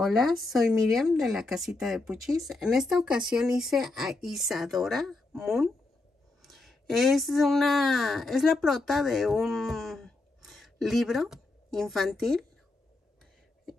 Hola, soy Miriam de la casita de Puchis. En esta ocasión hice a Isadora Moon. Es una, es la prota de un libro infantil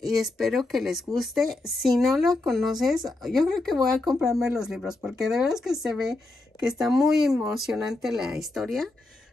y espero que les guste. Si no lo conoces, yo creo que voy a comprarme los libros porque de verdad que se ve que está muy emocionante la historia.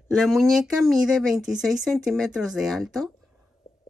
La muñeca mide 26 centímetros de alto.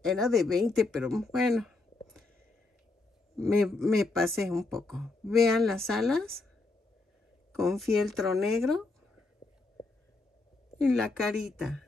Era de 20, pero bueno, me, me pasé un poco. Vean las alas con fieltro negro y la carita.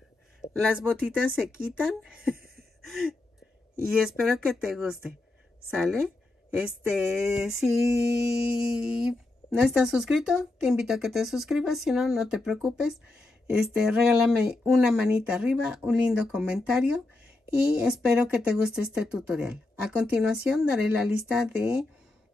Las botitas se quitan y espero que te guste. ¿Sale? Este, si no estás suscrito, te invito a que te suscribas. Si no, no te preocupes. Este, regálame una manita arriba, un lindo comentario y espero que te guste este tutorial. A continuación daré la lista de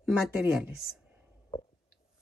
materiales.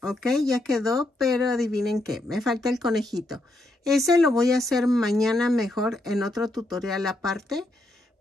Ok, ya quedó, pero adivinen qué, me falta el conejito. Ese lo voy a hacer mañana mejor en otro tutorial aparte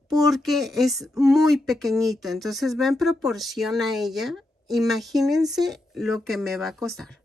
porque es muy pequeñito. Entonces va en proporción a ella. Imagínense lo que me va a costar.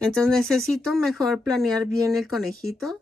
Entonces necesito mejor planear bien el conejito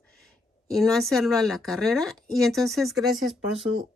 y no hacerlo a la carrera. Y entonces gracias por su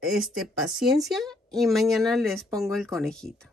este, paciencia y mañana les pongo el conejito.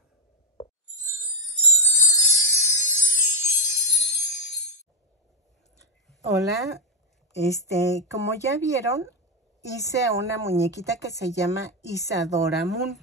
Hola, este, como ya vieron, hice una muñequita que se llama Isadora Moon.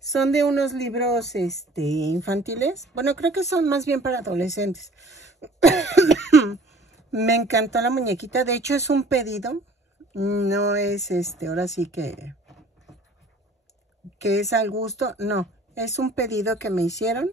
Son de unos libros este, infantiles. Bueno, creo que son más bien para adolescentes. Me encantó la muñequita. De hecho, es un pedido. No es este, ahora sí que, que es al gusto. No, es un pedido que me hicieron.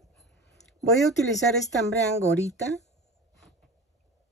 Voy a utilizar estambre angorita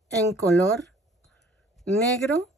en color negro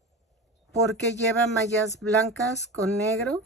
porque lleva mallas blancas con negro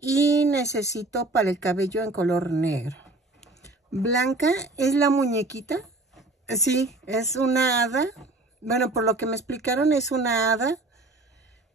y necesito para el cabello en color negro. Blanca es la muñequita. Sí, es una hada bueno, por lo que me explicaron es una hada,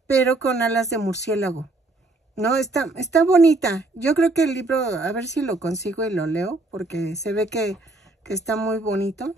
pero con alas de murciélago. No, está, está bonita. Yo creo que el libro, a ver si lo consigo y lo leo, porque se ve que, que está muy bonito.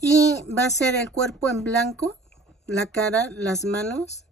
Y va a ser el cuerpo en blanco, la cara, las manos.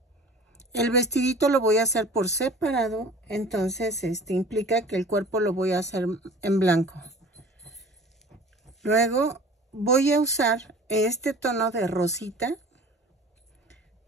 El vestidito lo voy a hacer por separado, entonces este implica que el cuerpo lo voy a hacer en blanco. Luego voy a usar este tono de rosita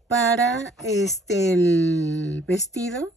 para este el vestido.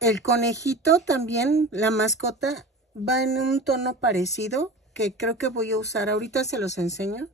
El conejito también la mascota va en un tono parecido que creo que voy a usar ahorita se los enseño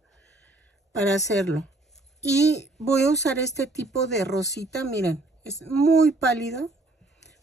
para hacerlo. Y voy a usar este tipo de rosita miren es muy pálido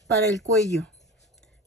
para el cuello.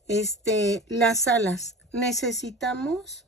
Este las alas. Necesitamos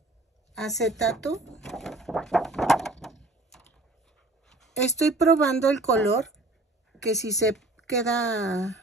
acetato. Estoy probando el color, que si se queda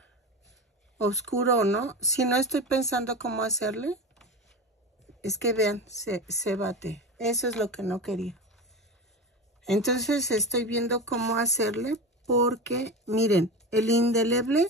oscuro o no. Si no estoy pensando cómo hacerle, es que vean, se, se bate. Eso es lo que no quería. Entonces estoy viendo cómo hacerle porque, miren, el indeleble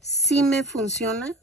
sí me funciona,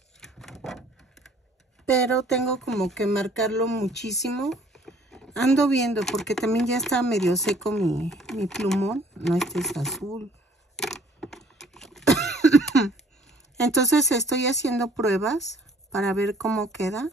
pero tengo como que marcarlo muchísimo Ando viendo porque también ya está medio seco mi, plumón. No, este es azul. Entonces estoy haciendo pruebas para ver cómo queda.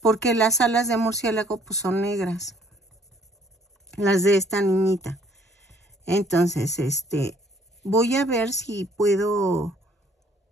Porque las alas de murciélago pues son negras. Las de esta niñita. Entonces, este, voy a ver si puedo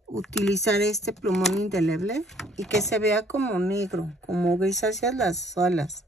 utilizar este plumón indeleble y que se vea como negro, como grisáceas las alas.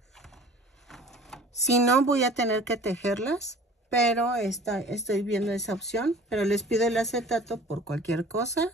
Si no, voy a tener que tejerlas, pero estoy viendo esa opción. Pero les pido el acetato por cualquier cosa.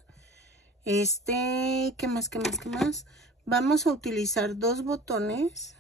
Este, ¿qué más, qué más, qué más? Vamos a utilizar dos botones.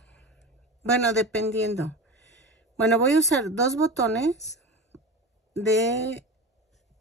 Bueno, dependiendo. Bueno, voy a usar dos botones de...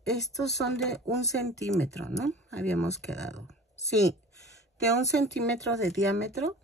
Estos son de un centímetro, ¿no? Habíamos quedado. Sí, de un centímetro de diámetro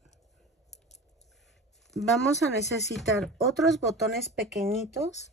vamos a necesitar otros botones pequeñitos,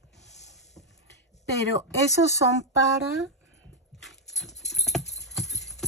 pero esos son para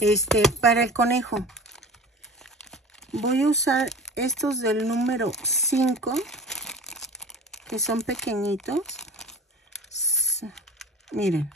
Este, para el conejo. Voy a usar estos del número 5, que son pequeñitos. Miren,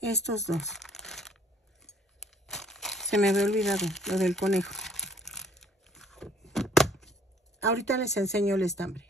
estos dos. Se me había olvidado lo del conejo. Ahorita les enseño el estambre.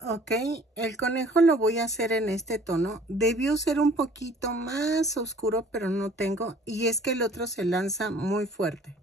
Ok, el conejo lo voy a hacer en este tono. Debió ser un poquito más oscuro, pero no tengo. Y es que el otro se lanza muy fuerte.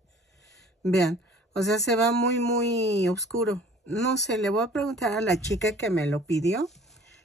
Vean, o sea, se va muy, muy oscuro. No sé, le voy a preguntar a la chica que me lo pidió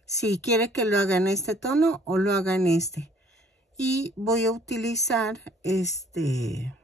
si quiere que lo haga en este tono o lo haga en este. Y voy a utilizar este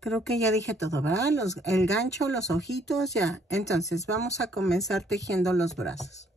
creo que ya dije todo, ¿verdad? Los, el gancho, los ojitos, ya. Entonces vamos a comenzar tejiendo los brazos.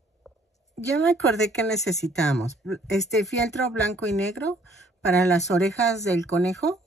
Ya me acordé que necesitamos este fieltro blanco y negro para las orejas del conejo.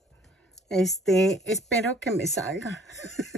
Este, espero que me salga.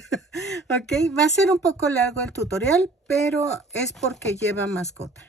ok, va a ser un poco largo el tutorial, pero es porque lleva mascota.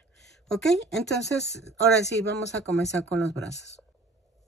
Ok, entonces ahora sí vamos a comenzar con los brazos.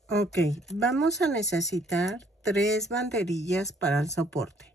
Ok, vamos a necesitar tres banderillas para el soporte.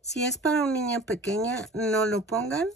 Si es para un niño pequeña, no lo pongan,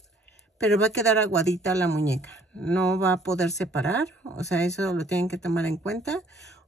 pero va a quedar aguadita la muñeca. No va a poder separar, o sea, eso lo tienen que tomar en cuenta.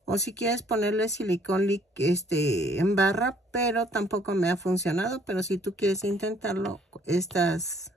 O si quieres ponerle silicón este, en barra, pero tampoco me ha funcionado. Pero si tú quieres intentarlo, estás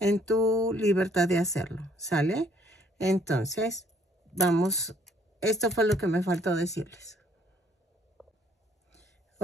en tu libertad de hacerlo, ¿sale? Entonces, vamos, esto fue lo que me faltó decirles.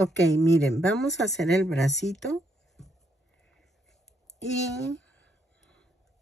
Ok, miren, vamos a hacer el bracito. Y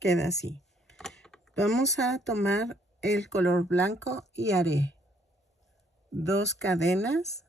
queda así. Vamos a tomar el color blanco y haré dos cadenas.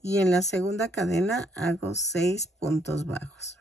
Y en la segunda cadena hago seis puntos bajos.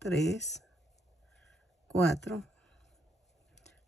Tres, cuatro,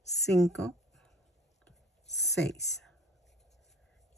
cinco, seis.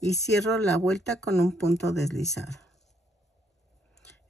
Y cierro la vuelta con un punto deslizado.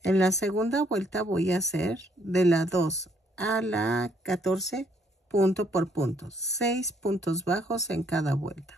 En la segunda vuelta voy a hacer de la 2 a la 14 punto por punto, 6 puntos bajos en cada vuelta.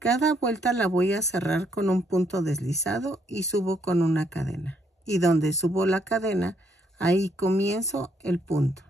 Cada vuelta la voy a cerrar con un punto deslizado y subo con una cadena. Y donde subo la cadena, ahí comienzo el punto.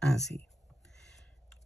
Así.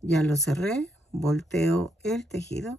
Ya lo cerré, volteo el tejido,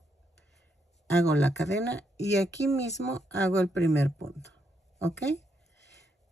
hago la cadena y aquí mismo hago el primer punto. ¿Ok?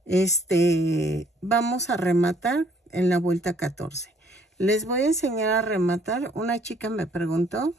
Este, vamos a rematar en la vuelta 14. Les voy a enseñar a rematar. Una chica me preguntó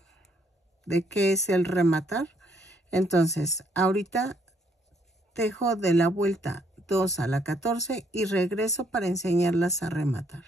de qué es el rematar. Entonces, ahorita tejo de la vuelta 2 a la 14 y regreso para enseñarlas a rematar.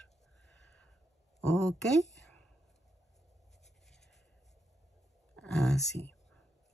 Ok. Así.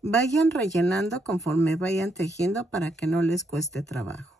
Vayan rellenando conforme vayan tejiendo para que no les cueste trabajo.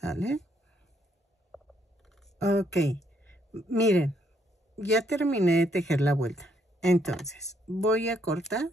¿Sale? Ok. Miren, ya terminé de tejer la vuelta. Entonces, voy a cortar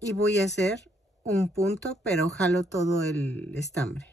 y voy a hacer un punto, pero jalo todo el estambre.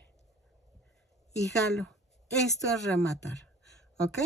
Y jalo. Esto es rematar. ¿Ok?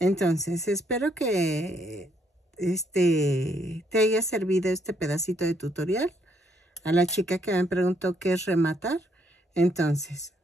Entonces, espero que este, te haya servido este pedacito de tutorial. A la chica que me preguntó qué es rematar. Entonces,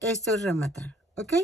esto es rematar, ¿ok?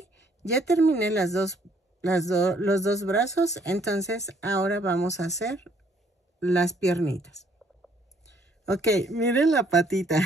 Ya terminé las dos, las los dos brazos, entonces ahora vamos a hacer las piernitas. Ok, miren la patita.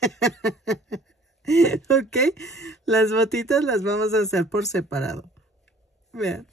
ok, las botitas las vamos a hacer por separado. Vean.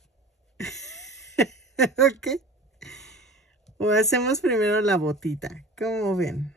ok. O hacemos primero la botita, como ven.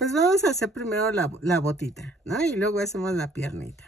Pues vamos a hacer primero la, botita, ¿no? Y luego hacemos la piernita.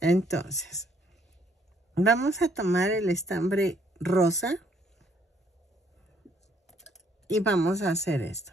Entonces, vamos a tomar el estambre rosa y vamos a hacer esto.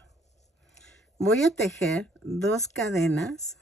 Voy a tejer dos cadenas.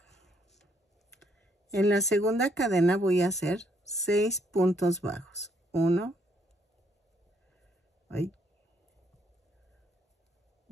En la segunda cadena voy a hacer seis puntos bajos. Uno,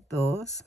dos,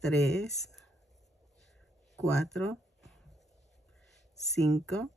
3, 4, 5,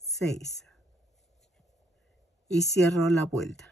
6. y cierro la vuelta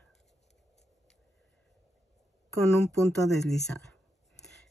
con un punto deslizado.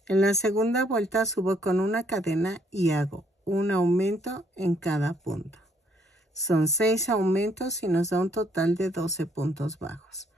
En la segunda vuelta subo con una cadena y hago un aumento en cada punto. Son seis aumentos y nos da un total de 12 puntos bajos.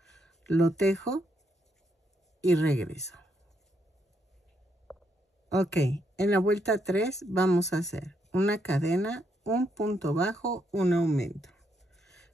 Lo tejo y regreso. Ok, en la vuelta 3 vamos a hacer una cadena, un punto bajo, un aumento.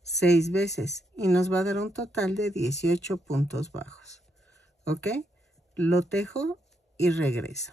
Seis veces y nos va a dar un total de 18 puntos bajos. Ok, lo tejo y regreso.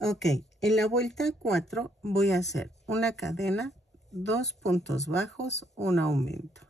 Ok, en la vuelta 4 voy a hacer una cadena, dos puntos bajos, un aumento.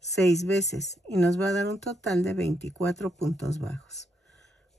Seis veces y nos va a dar un total de 24 puntos bajos.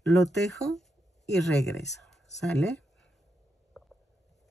Lo tejo y regreso. ¿Sale?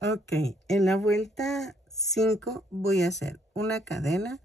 Ok, en la vuelta 5 voy a hacer una cadena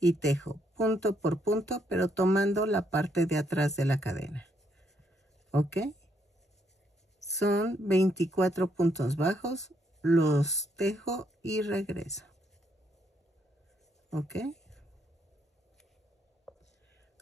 y tejo punto por punto, pero tomando la parte de atrás de la cadena. ¿Ok? Son 24 puntos bajos, los tejo y regreso. ¿Ok?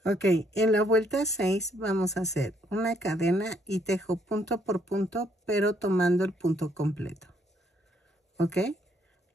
Ok, en la vuelta 6 vamos a hacer una cadena y tejo punto por punto, pero tomando el punto completo. ¿Ok?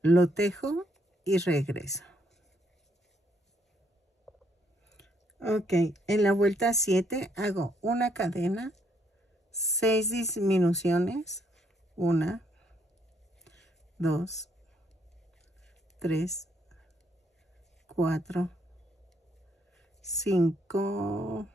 Lo tejo y regreso. Ok, en la vuelta 7 hago una cadena, 6 disminuciones, 1, 2, 3, 4, 5,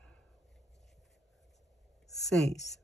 6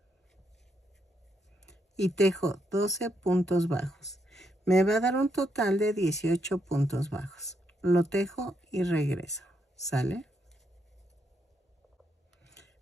y tejo 12 puntos bajos. Me va a dar un total de 18 puntos bajos. Lo tejo y regreso. ¿Sale?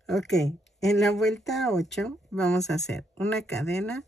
Ok, en la vuelta 8 vamos a hacer una cadena,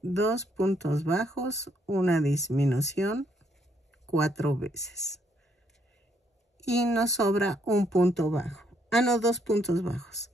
dos puntos bajos, una disminución, cuatro veces. Y nos sobra un punto bajo. Ah, no, dos puntos bajos.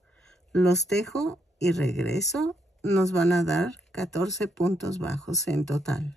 Los tejo y regreso. Nos van a dar 14 puntos bajos en total.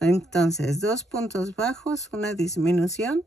Entonces, dos puntos bajos, una disminución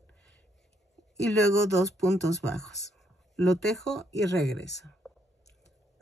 y luego dos puntos bajos lo tejo y regreso.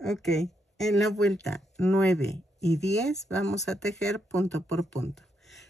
Ok, en la vuelta 9 y 10 vamos a tejer punto por punto.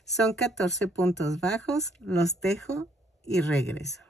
Son 14 puntos bajos, los tejo y regreso.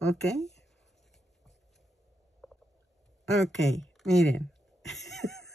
Ok. Ok, miren.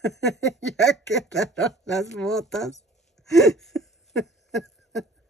ya quedaron las botas.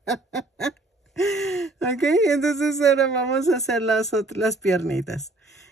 ok, entonces ahora vamos a hacer las otras piernitas.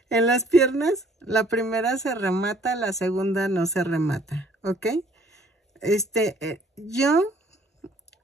En las piernas, la primera se remata, la segunda no se remata, ¿ok? Este, eh, yo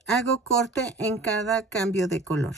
hago corte en cada cambio de color.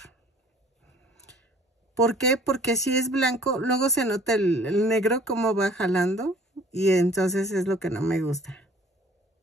¿Por qué? Porque si es blanco, luego se nota el, negro como va jalando y entonces es lo que no me gusta.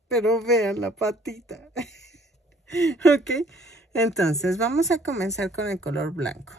Pero vean la patita. ¿Ok? Entonces vamos a comenzar con el color blanco.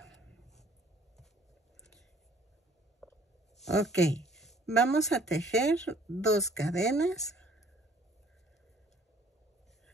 Ok, vamos a tejer dos cadenas.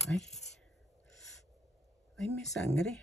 Ay, ay, me sangre.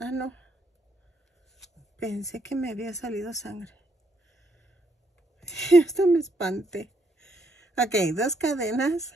Ah, no. Pensé que me había salido sangre. Hasta me espanté. Ok, dos cadenas.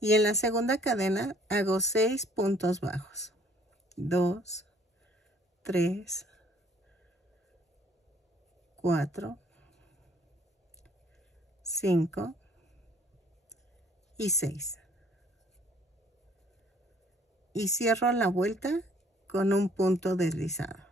Y en la segunda cadena hago seis puntos bajos. Dos, tres, cuatro, 5 y 6. Y cierro la vuelta con un punto deslizado.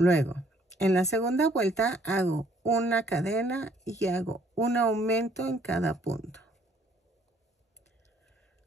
Luego, en la segunda vuelta hago una cadena y hago un aumento en cada punto.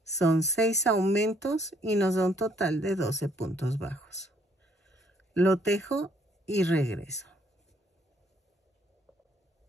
Son 6 aumentos y nos da un total de 12 puntos bajos lo tejo y regreso.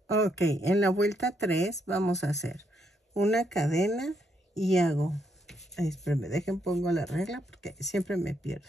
Ok, en la vuelta 3 vamos a hacer una cadena y hago, espérenme, dejen pongo la regla porque siempre me pierdo.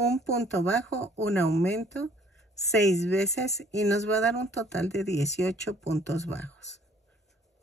Un punto bajo, un aumento, 6 veces y nos va a dar un total de 18 puntos bajos.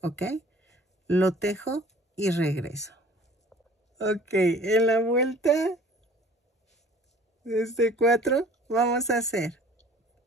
¿ok? Lo tejo y regreso. Ok, en la vuelta desde cuatro vamos a hacer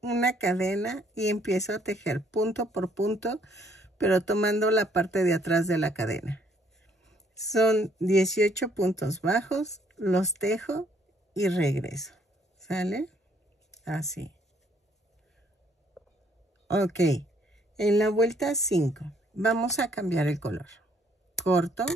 una cadena y empiezo a tejer punto por punto, pero tomando la parte de atrás de la cadena. Son 18 puntos bajos, los tejo y regreso. ¿Sale? Así. Ok, en la vuelta 5 vamos a cambiar el color. Corto,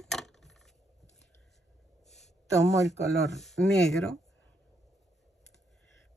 tomo el color negro,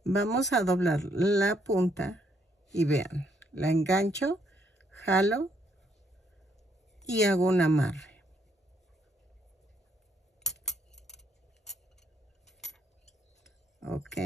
vamos a doblar la punta y vean, la engancho, jalo y hago un amarre. Ok.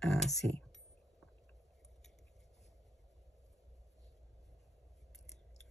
Así.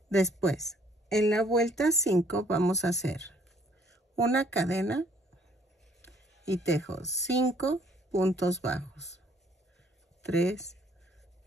Después, en la vuelta 5 vamos a hacer una cadena y tejo 5 puntos bajos. 3,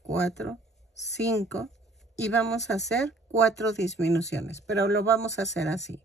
4, 5 y vamos a hacer 4 disminuciones, pero lo vamos a hacer así.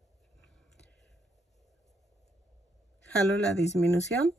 Jalo la disminución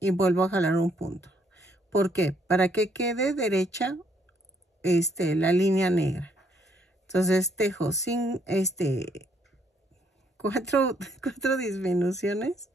y vuelvo a jalar un punto. ¿Por qué? Para que quede derecha este, la línea negra. Entonces tejo sin este cuatro, cuatro disminuciones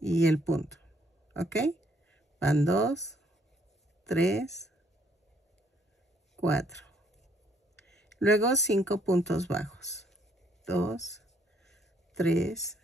y el punto. ¿Ok? Van dos, tres, cuatro. Luego cinco puntos bajos. Dos, tres,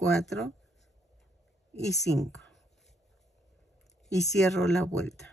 cuatro y cinco. Y cierro la vuelta.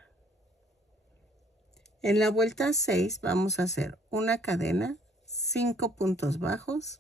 En la vuelta 6 vamos a hacer una cadena, 5 puntos bajos,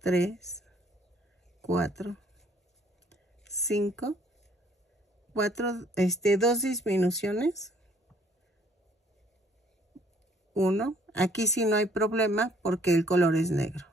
3, 4, 5, 4, este, dos disminuciones, 1, aquí sí no hay problema porque el color es negro,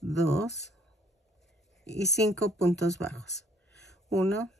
2 y 5 puntos bajos, 1,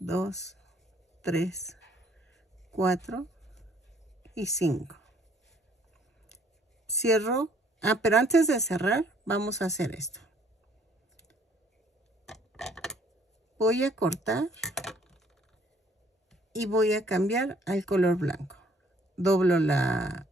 2, 3, 4, y 5. Cierro. Ah, pero antes de cerrar, vamos a hacer esto. Voy a cortar y voy a cambiar al color blanco. Doblo la,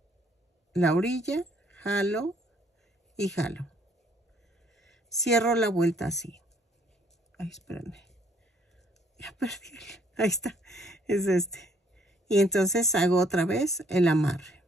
la orilla, jalo y jalo. Cierro la vuelta así. Ay, espérenme. Ya perdí. Ahí está. Es este y entonces hago otra vez el amarre.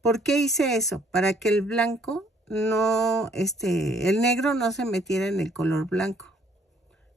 ¿Por qué hice eso? Para que el blanco no, este, el negro no se metiera en el color blanco.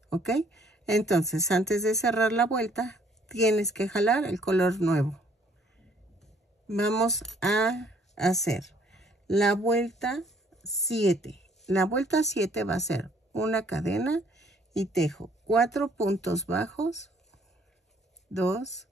¿Ok? Entonces, antes de cerrar la vuelta, tienes que jalar el color nuevo. Vamos a hacer la vuelta 7. La vuelta 7 va a ser una cadena y tejo cuatro puntos bajos, 2,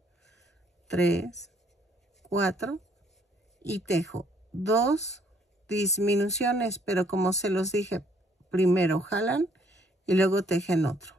3, 4 y tejo dos disminuciones, pero como se los dije, primero jalan y luego tejen otro.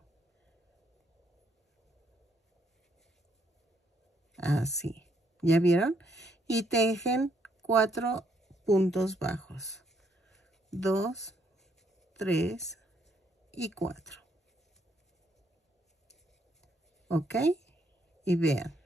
Así, ¿ya vieron? Y tejen cuatro puntos bajos. 2, 3 y 4. ¿Ok? Y vean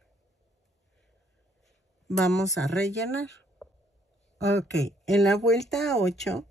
vamos a rellenar. Ok, en la vuelta 8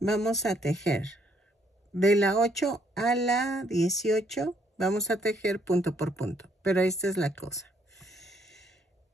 vamos a tejer. De la 8 a la 18 vamos a tejer punto por punto. Pero esta es la cosa.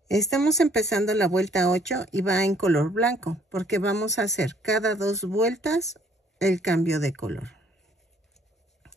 Estamos empezando la vuelta 8 y va en color blanco porque vamos a hacer cada dos vueltas el cambio de color.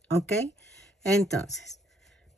¿Ok? Entonces,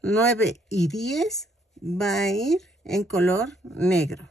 9 y 10 va a ir en color negro.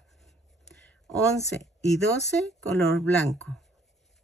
11 y 12 color blanco.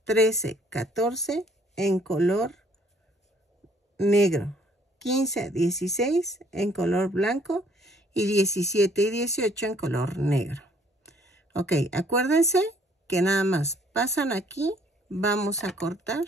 13, 14 en color negro. 15, 16 en color blanco y 17 y 18 en color negro. Ok, acuérdense que nada más pasan aquí, vamos a cortar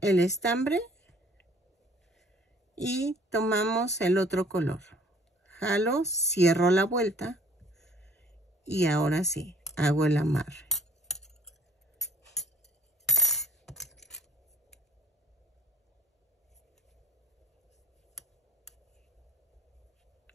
el estambre y tomamos el otro color jalo, cierro la vuelta y ahora sí, hago el amarre.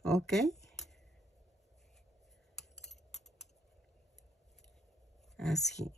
¿Ok? Así.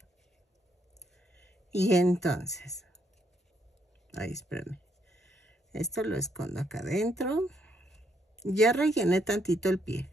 Y entonces, ahí espérame. Esto lo escondo acá adentro. Ya rellené tantito el pie.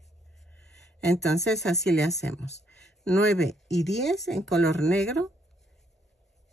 Entonces así le hacemos. 9 y 10 en color negro.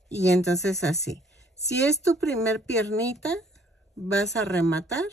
Y entonces así. Si es tu primer piernita, vas a rematar.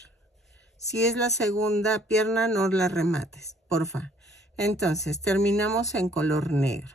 Si es la segunda pierna, no la remates, porfa. Entonces, terminamos en color negro.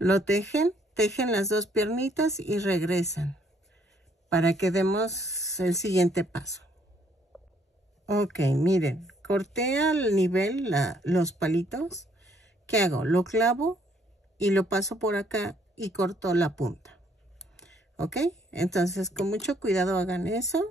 Lo tejen, tejen las dos piernitas y regresan para que demos el siguiente paso. Ok, miren, corté al nivel los palitos. ¿Qué hago? Lo clavo y lo paso por acá y corto la punta. ¿Ok? Entonces, con mucho cuidado hagan eso.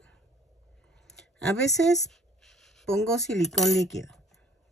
A veces pongo silicón líquido,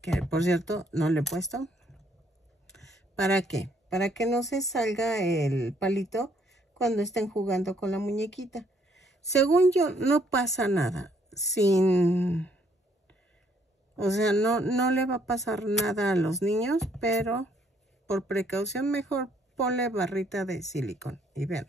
que por cierto no le he puesto. ¿Para qué? Para que no se salga el palito cuando estén jugando con la muñequita. Según yo, no pasa nada sin... O sea, no, no le va a pasar nada a los niños, pero por precaución mejor ponle barrita de silicón. Y vean,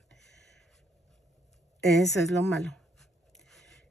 eso es lo malo.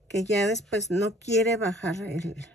Que ya después no quiere bajar el...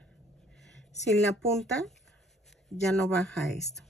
Sin la punta, ya no baja esto.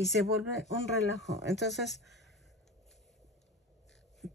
Y se vuelve un relajo. Entonces,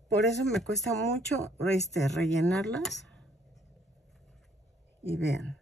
por eso me cuesta mucho este, rellenarlas. Y vean.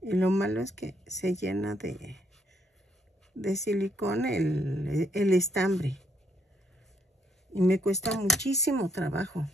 Y lo malo es que se llena de, de silicón el, el estambre. Y me cuesta muchísimo trabajo.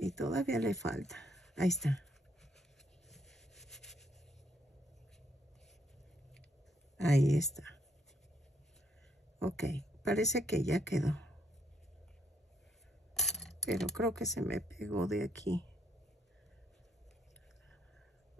Y todavía le falta. Ahí está. Ahí está. Ok, parece que ya quedó. Pero creo que se me pegó de aquí.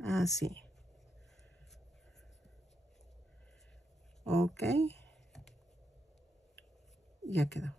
Así. Ok. Ya quedó.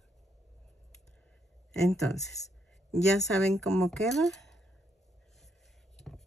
Entonces, ya saben cómo queda.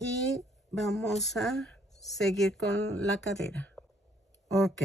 Y vamos a seguir con la cadera. Ok.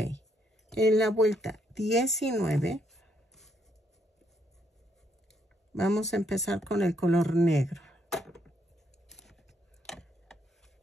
En la vuelta 19 vamos a empezar con el color negro.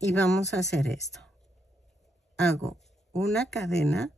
Y vamos a hacer esto. Hago una cadena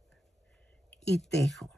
y tejo.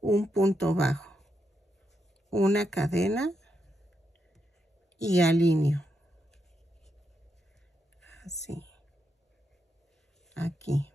Un punto bajo. Una cadena y alineo. Así. Aquí.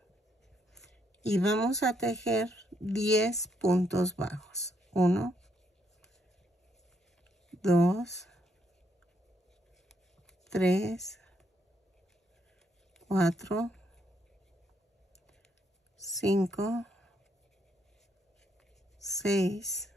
Y vamos a tejer 10 puntos bajos. 1, 2, 3, 4, 5, 6,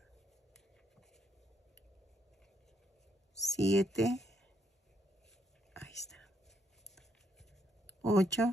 7, ahí está, 8,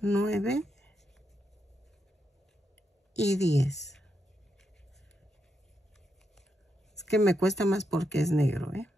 9 y 10. Es que me cuesta más porque es negro, ¿eh?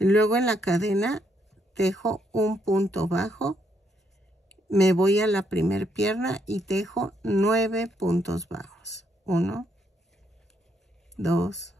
Y luego en la cadena tejo un punto bajo, me voy a la primer pierna y tejo 9 puntos bajos. 1, 2,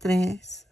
3,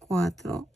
4,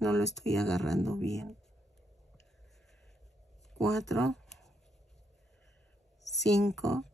no lo estoy agarrando bien. Cuatro, cinco,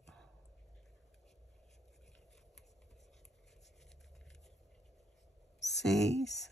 seis,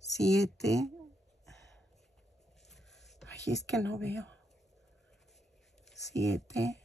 siete. Es que no veo. Siete,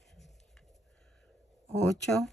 ocho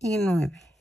y nueve.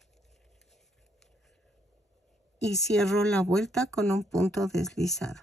y cierro la vuelta con un punto deslizado.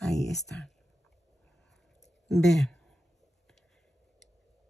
Ahí está. Vean.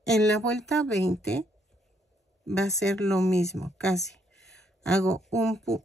En la vuelta 20 va a ser lo mismo, casi. Hago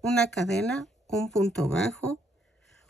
una cadena, un punto bajo,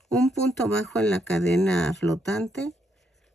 un punto bajo en la cadena flotante,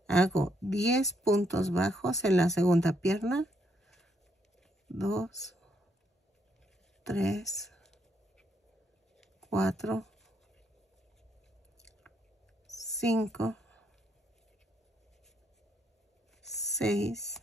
hago 10 puntos bajos en la segunda pierna, 2, 3, 4, 5, 6,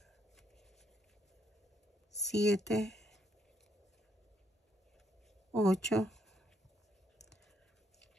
7, 8,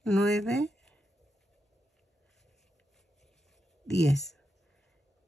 9, 10.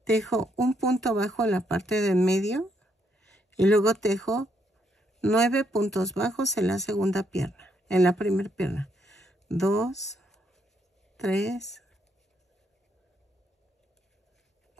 Tejo un punto bajo en la parte de medio y luego tejo 9 puntos bajos en la segunda pierna, en la primera pierna. 2, 3,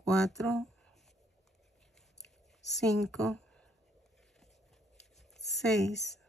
4, 5, 6,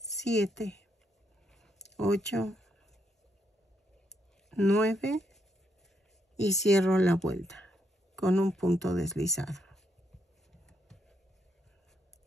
7, 8, 9 y cierro la vuelta con un punto deslizado.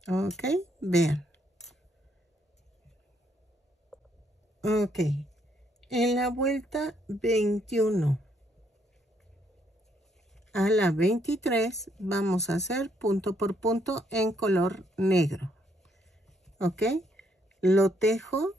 Ok, vean. Ok, en la vuelta 21 a la 23 vamos a hacer punto por punto en color negro. Ok, lo tejo.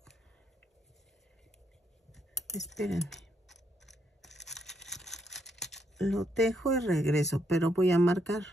Espérenme lo tejo y regreso, pero voy a marcar.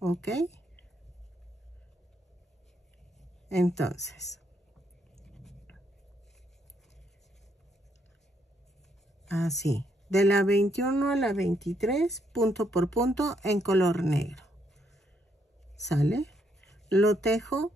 ¿Ok? Entonces. Así. De la 21 a la 23, punto por punto en color negro. ¿Sale? Lo tejo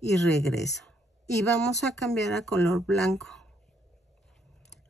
y regreso. Y vamos a cambiar a color blanco.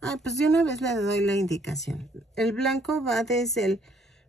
Ah, pues de una vez le doy la indicación. El blanco va desde el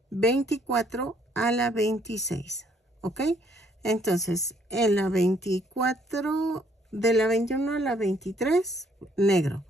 24 a la 26. ¿Ok? Entonces, en la 24, de la 21 a la 23, negro.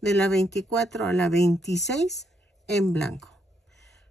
De la 24 a la 26, en blanco.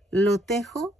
Lo tejo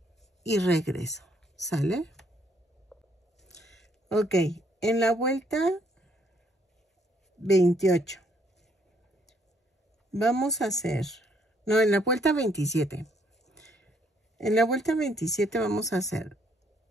y regreso. ¿Sale? Ok, en la vuelta 28 vamos a hacer, no, en la vuelta 27. En la vuelta 27 vamos a hacer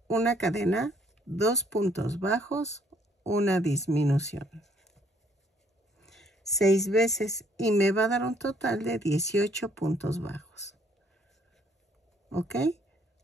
una cadena, dos puntos bajos, una disminución. Seis veces y me va a dar un total de 18 puntos bajos. ¿Ok?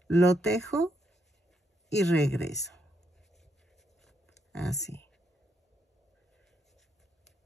Lo tejo y regreso así.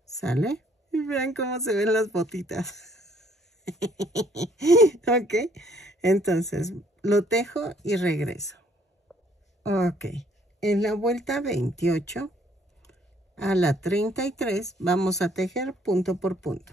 Sale y vean cómo se ven las botitas. Ok entonces lo tejo y regreso. Ok en la vuelta 28 a la 33 vamos a tejer punto por punto.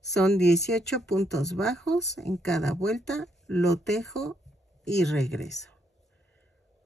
Son 18 puntos bajos en cada vuelta lo tejo y regreso.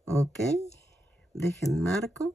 Ok dejen marco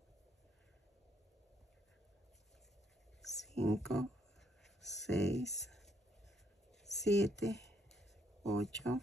5, 6, 7, 8,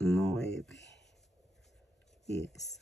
9, 10,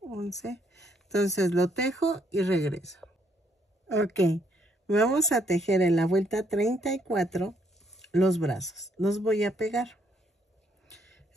11. Entonces lo tejo y regreso. Ok, vamos a tejer en la vuelta 34 los brazos. Los voy a pegar.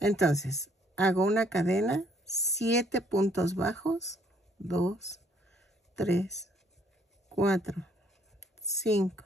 Entonces, hago una cadena, 7 puntos bajos, 2, 3, 4, 5,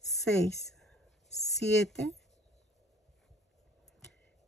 6, 7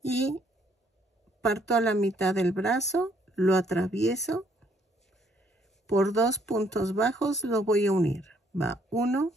y parto a la mitad del brazo, lo atravieso, por dos puntos bajos lo voy a unir. Va 1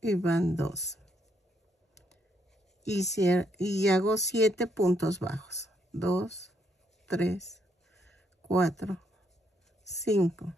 y van 2. Y, hago 7 puntos bajos. 2, 3, 4, 5,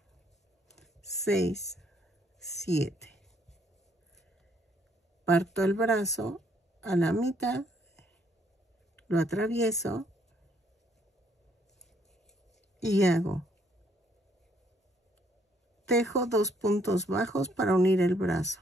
6, 7. parto el brazo a la mitad, lo atravieso y hago. Tejo dos puntos bajos para unir el brazo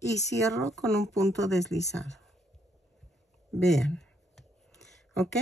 y cierro con un punto deslizado. Vean ok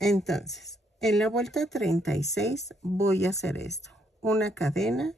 entonces en la vuelta 36 voy a hacer esto. Una cadena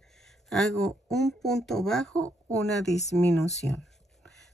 hago un punto bajo una disminución.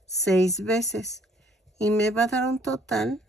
Seis veces. Y me va a dar un total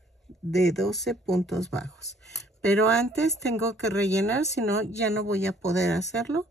de 12 puntos bajos. Pero antes tengo que rellenar si no ya no voy a poder hacerlo.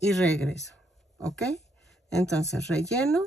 Y regreso ok entonces relleno.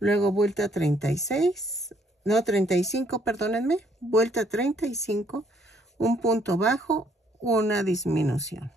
Luego vuelta 36 no 35 perdónenme. Vuelta 35 un punto bajo una disminución.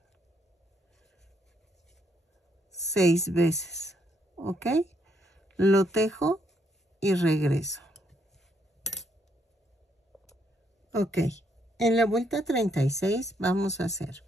Seis veces ok lo tejo y regreso. Ok en la vuelta 36 vamos a hacer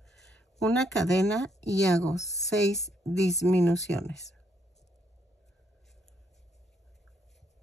una cadena y hago seis disminuciones.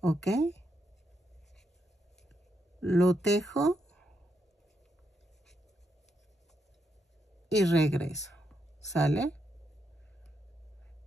Ok. Lo tejo y regreso sale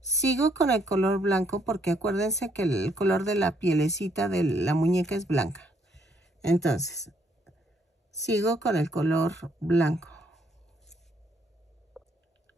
sigo con el color blanco porque acuérdense que el color de la pielecita de la muñeca es blanca. Entonces sigo con el color blanco.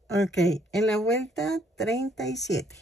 Ok en la vuelta 37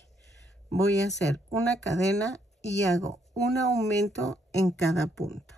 voy a hacer una cadena y hago un aumento en cada punto.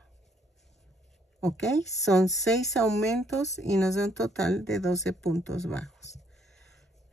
¿Ok? Son seis aumentos y nos da un total de 12 puntos bajos.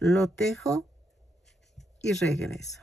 Lo tejo y regreso.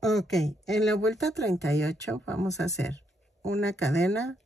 Ok, en la vuelta 38 vamos a hacer una cadena,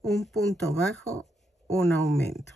un punto bajo, un aumento.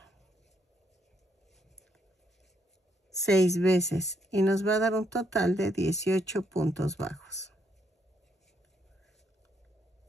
seis veces y nos va a dar un total de 18 puntos bajos.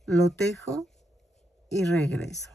Lo tejo y regreso.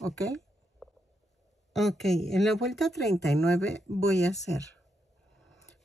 ¿Ok? Ok, en la vuelta 39 voy a hacer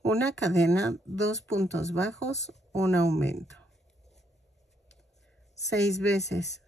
una cadena, dos puntos bajos, un aumento. Seis veces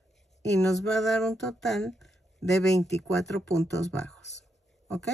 y nos va a dar un total de 24 puntos bajos. ¿ok?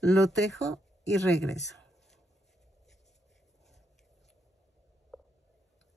Lo tejo y regreso.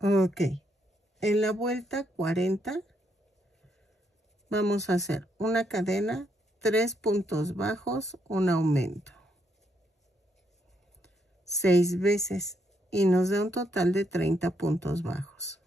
Ok, en la vuelta 40 vamos a hacer una cadena, tres puntos bajos, un aumento. Seis veces y nos da un total de 30 puntos bajos.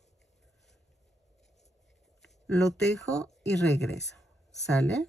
Lo tejo y regreso. ¿Sale?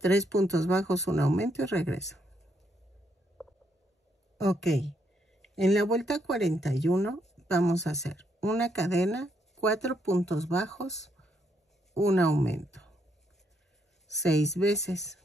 tres puntos bajos, un aumento y regreso. Ok, en la vuelta 41 vamos a hacer una cadena, cuatro puntos bajos, un aumento. Seis veces.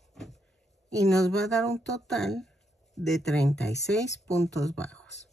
Y nos va a dar un total de 36 puntos bajos.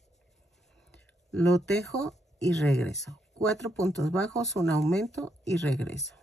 Lo tejo y regreso. Cuatro puntos bajos, un aumento y regreso.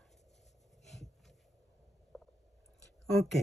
Ok,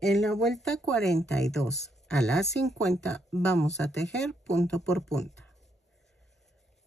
en la vuelta 42 a la 50 vamos a tejer punto por punto.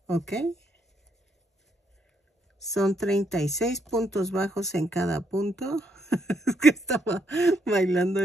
Ok. Son 36 puntos bajos en cada punto. es que estaba bailando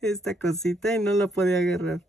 esta cosita y no la podía agarrar.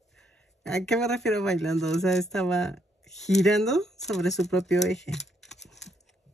¿A qué me refiero bailando? O sea, estaba girando sobre su propio eje.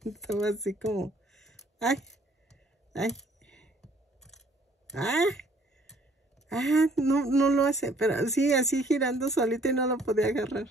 Estaba así como... ¡Ay! ¡Ay! Ah, ah, no, no lo hace, pero sí, así girando solito y no lo podía agarrar.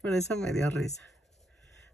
Por eso me dio risa.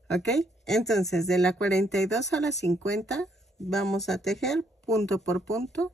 ¿Ok? Entonces, de la 42 a la 50 vamos a tejer punto por punto,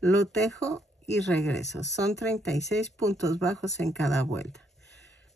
lo tejo y regreso. Son 36 puntos bajos en cada vuelta.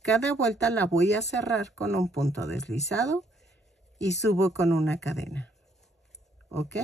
Cada vuelta la voy a cerrar con un punto deslizado y subo con una cadena. ¿Ok?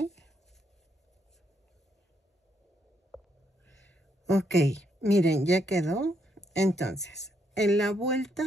Ok, miren, ya quedó. Entonces, en la vuelta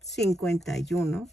51,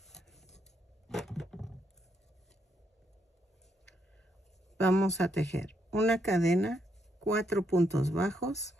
vamos a tejer una cadena, cuatro puntos bajos,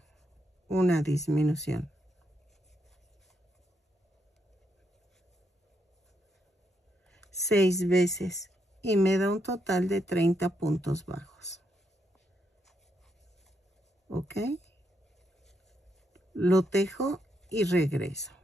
una disminución. Seis veces y me da un total de 30 puntos bajos. ¿Ok? Lo tejo y regreso.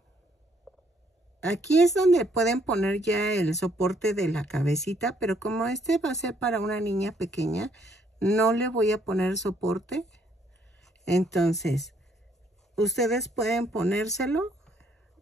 Aquí es donde pueden poner ya el soporte de la cabecita, pero como este va a ser para una niña pequeña, no le voy a poner soporte. Entonces, ustedes pueden ponérselo,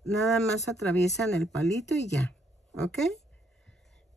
nada más atraviesan el palito y ya, ¿ok?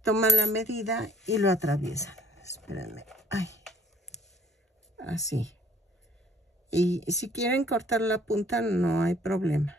Toman la medida y lo atraviesan. Espérenme, ay, así. Y si quieren cortar la punta, no hay problema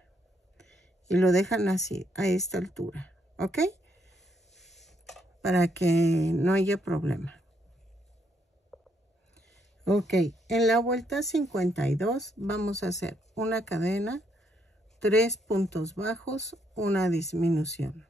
y lo dejan así, a esta altura, ¿ok? Para que no haya problema. Ok, en la vuelta 52 vamos a hacer una cadena, tres puntos bajos, una disminución.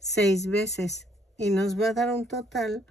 Seis veces y nos va a dar un total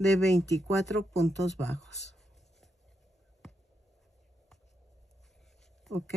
de 24 puntos bajos. ¿Ok?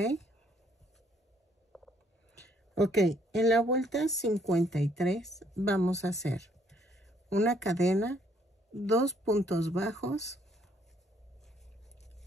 Ok, en la vuelta 53 vamos a hacer una cadena, dos puntos bajos,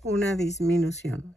una disminución.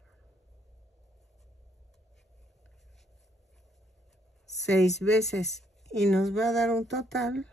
Seis veces y nos va a dar un total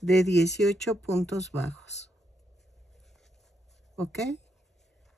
de 18 puntos bajos. ¿Ok?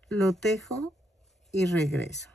Lo tejo y regreso.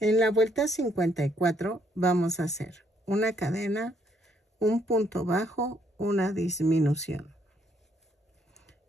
En la vuelta 54 vamos a hacer una cadena, un punto bajo, una disminución.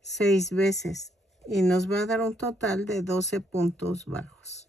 Seis veces y nos va a dar un total de 12 puntos bajos.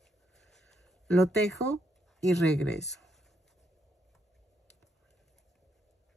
Lo tejo y regreso.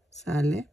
Sale.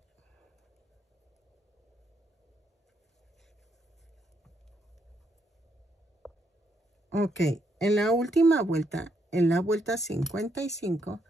Ok, en la última vuelta, en la vuelta 55,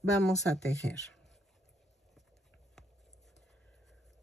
vamos a tejer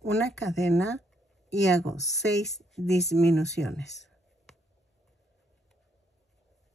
una cadena y hago seis disminuciones.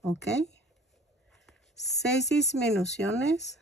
¿Ok? Seis disminuciones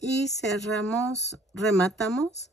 y cerramos, rematamos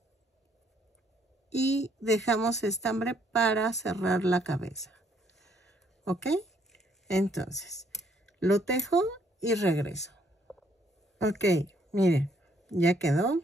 y dejamos estambre para cerrar la cabeza. ¿Ok? Entonces, lo tejo y regreso. Ok, miren, ya quedó.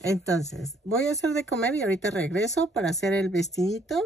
Entonces, voy a hacer de comer y ahorita regreso para hacer el vestidito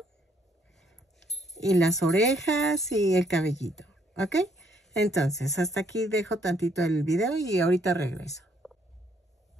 y las orejas y el cabellito. ¿Ok? Entonces, hasta aquí dejo tantito el video y ahorita regreso.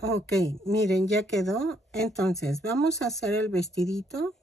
Ok, miren, ya quedó. Entonces, vamos a hacer el vestidito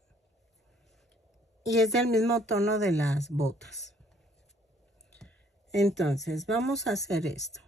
y es del mismo tono de las botas. Entonces, vamos a hacer esto.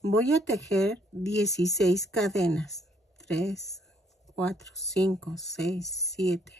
Voy a tejer 16 cadenas. 3, 4, 5, 6, 7,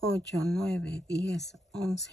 8, 9, 10, 11,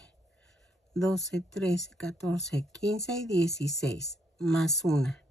12, 13, 14, 15 y 16, más una.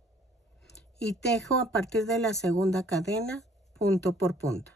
Y tejo a partir de la segunda cadena, punto por punto.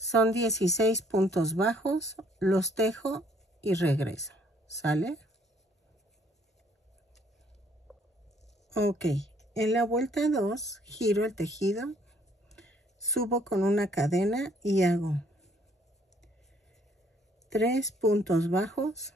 Son 16 puntos bajos, los tejo y regreso. ¿Sale? Ok, en la vuelta 2 giro el tejido, subo con una cadena y hago 3 puntos bajos,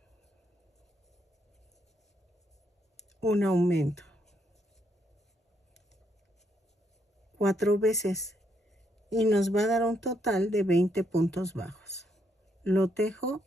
un aumento, cuatro veces y nos va a dar un total de 20 puntos bajos. Lo tejo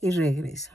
y regreso.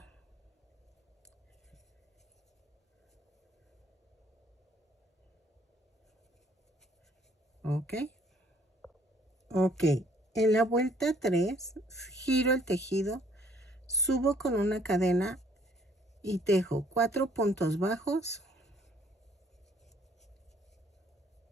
Ok. Ok. En la vuelta 3, giro el tejido, subo con una cadena y tejo cuatro puntos bajos.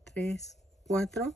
3, 4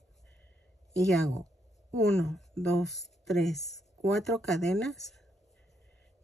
y hago 1, 2, 3, 4 cadenas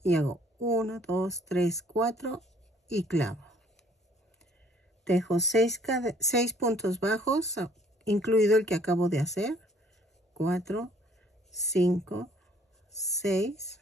y hago 1, 2, 3, 4 y clavo. seis, seis puntos bajos, incluido el que acabo de hacer. 4, 5, 6.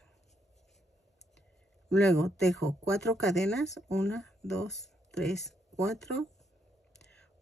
Luego tejo cuatro cadenas. 1, 2, 3, 4.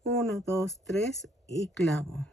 1, 2, 3 y clavo.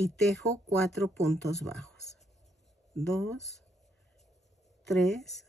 Y tejo cuatro puntos bajos. 2, 3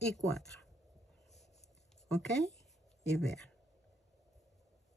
y 4. ¿Ok? Y vean.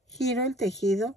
Giro el tejido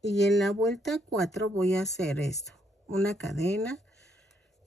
y en la vuelta 4 voy a hacer esto. Una cadena,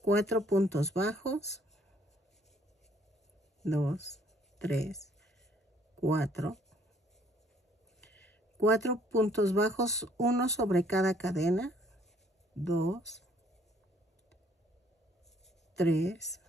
cuatro puntos bajos, 2, 3, 4. Cuatro puntos bajos, uno sobre cada cadena, 2, 3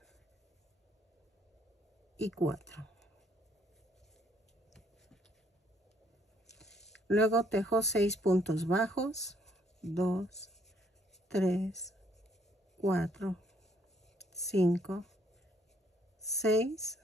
y 4. Luego tejo seis puntos bajos, 2, 3, 4, 5, 6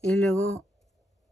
y luego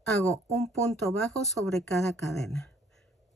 hago un punto bajo sobre cada cadena,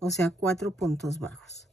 o sea, cuatro puntos bajos.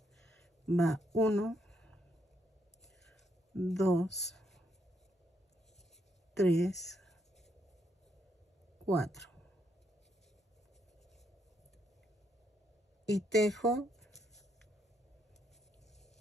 Va 1, 2, 3, 4. y tejo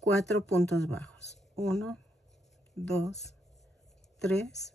cuatro puntos bajos. Uno, dos, tres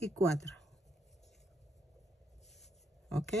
y cuatro. ¿Ok?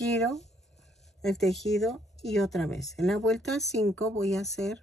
Giro el tejido y otra vez. En la vuelta 5 voy a hacer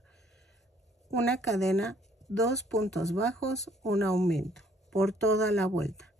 una cadena, dos puntos bajos, un aumento por toda la vuelta.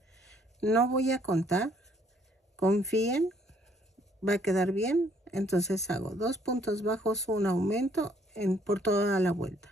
No voy a contar. Confíen. Va a quedar bien. Entonces hago dos puntos bajos, un aumento en, por toda la vuelta.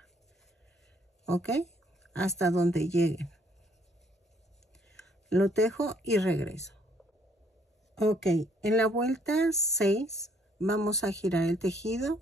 ¿Ok? Hasta donde lleguen. Lo tejo y regreso. Ok, en la vuelta 6 vamos a girar el tejido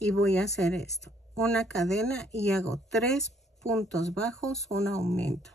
y voy a hacer esto. Una cadena y hago tres puntos bajos, un aumento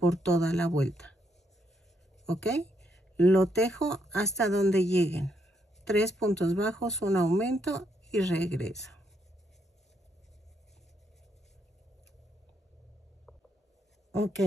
por toda la vuelta. ¿Ok? Lo tejo hasta donde lleguen. Tres puntos bajos, un aumento y regreso. Ok,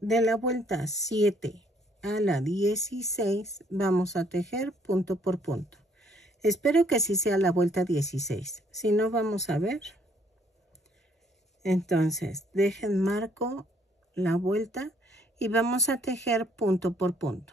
de la vuelta 7 a la 16 vamos a tejer punto por punto. Espero que sí sea la vuelta 16. Si no, vamos a ver. Entonces, dejen marco la vuelta y vamos a tejer punto por punto.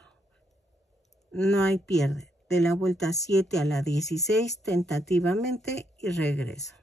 No hay pierde. De la vuelta 7 a la 16 tentativamente y regreso.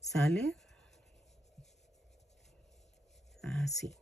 ¿Sale? Así.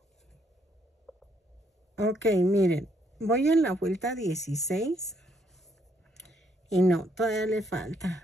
Ok, miren. Voy en la vuelta 16. Y no, todavía le falta.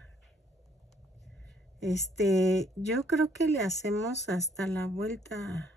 Este, yo creo que le hacemos hasta la vuelta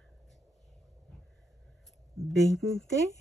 20.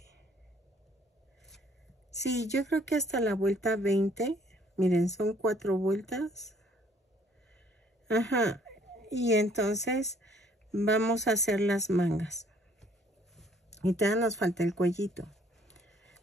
Sí, yo creo que hasta la vuelta 20. Miren, son cuatro vueltas. Ajá. Y entonces vamos a hacer las mangas. Y todavía nos falta el cuellito.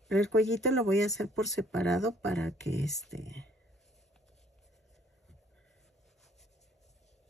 Pero el cuellito lo voy a hacer por separado para que este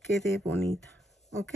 quede bonita. ¿Ok?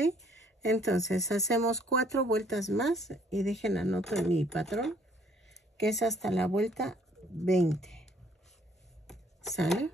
Entonces hacemos cuatro vueltas más y dejen anoto en mi patrón que es hasta la vuelta 20. ¿Sale?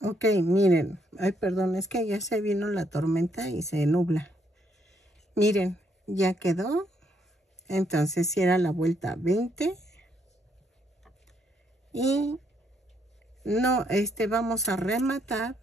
Ok, miren. Ay, perdón, es que ya se vino la tormenta y se nubla. Miren, ya quedó. Entonces, si era la vuelta 20. Y no, este, vamos a rematar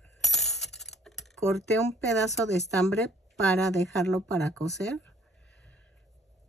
corté un pedazo de estambre para dejarlo para coser.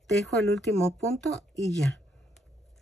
Dejo el último punto y ya.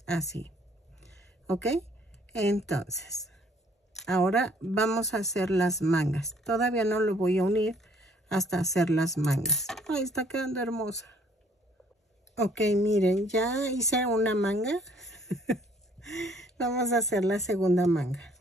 Así. ¿Ok? Entonces, ahora vamos a hacer las mangas. Todavía no lo voy a unir hasta hacer las mangas. Ay, está quedando hermosa. Ok, miren, ya hice una manga. vamos a hacer la segunda manga.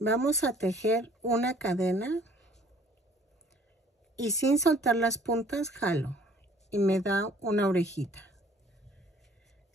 Vamos a tejer una cadena y sin soltar las puntas jalo. Y me da una orejita.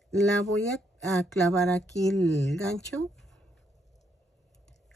La voy a, clavar aquí el gancho.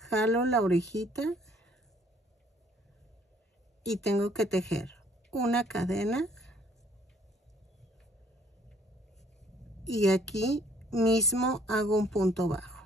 Jalo la orejita. Y tengo que tejer una cadena y aquí mismo hago un punto bajo.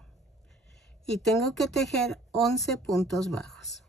Y tengo que tejer 11 puntos bajos.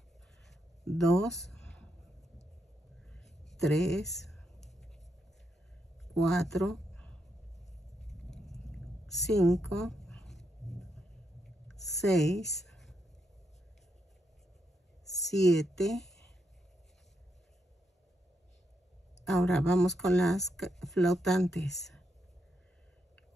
2 3 4 5 6 7 ahora vamos con las flotantes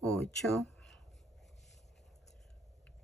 8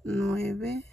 9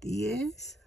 10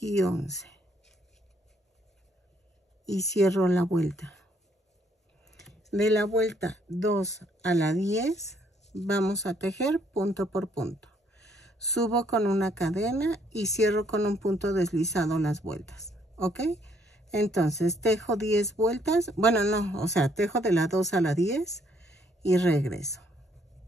y 11 y cierro la vuelta. De la vuelta 2 a la 10 vamos a tejer punto por punto subo con una cadena y cierro con un punto deslizado las vueltas ok entonces tejo 10 vueltas bueno no o sea tejo de la 2 a la 10 y regreso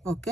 ok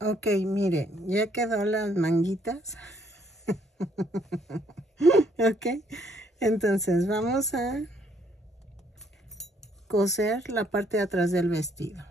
ok mire ya quedó las manguitas ok entonces vamos a coser la parte de atrás del vestido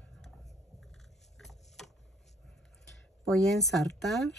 voy a ensartar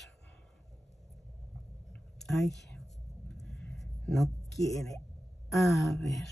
ay no quiere. A ver.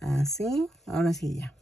Así, ahora sí ya.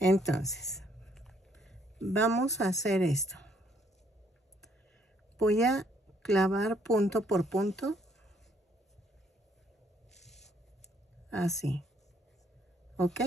Entonces, vamos a hacer esto. Voy a clavar punto por punto. Así. ¿Ok?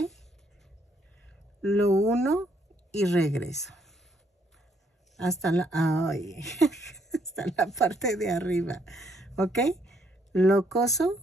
Lo uno y regreso hasta la, hasta la parte de arriba, ¿ok? Lo coso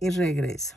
y regreso.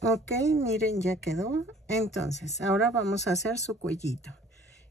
Ok, miren, ya quedó. Entonces, ahora vamos a hacer su cuellito.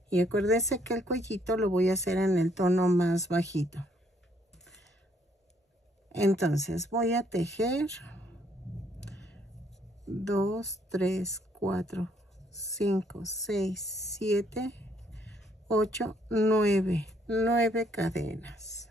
Y acuérdense que el cuellito lo voy a hacer en el tono más bajito. Entonces, voy a tejer dos, tres, cuatro, 5, 6, 7, 8, 9. 9 cadenas.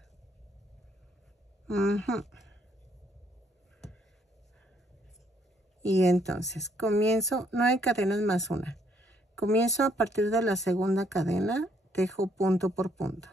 Y entonces comienzo, 9 cadenas más una. Comienzo a partir de la segunda cadena, tejo punto por punto.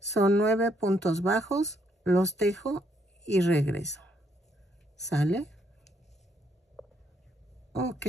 Son 9 puntos bajos, los tejo y regreso. ¿Sale? Ok.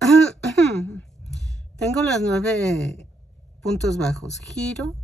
Tengo las nueve puntos bajos. Giro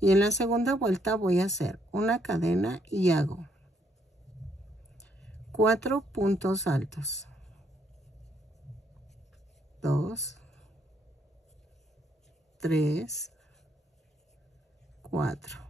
y en la segunda vuelta voy a hacer una cadena y hago cuatro puntos altos. Dos, tres, cuatro.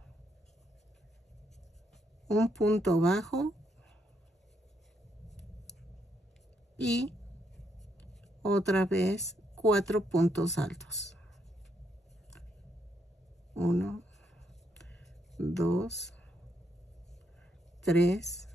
Un punto bajo y otra vez cuatro puntos altos. Uno, dos, tres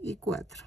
y cuatro.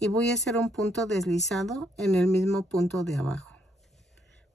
Y voy a hacer un punto deslizado en el mismo punto de abajo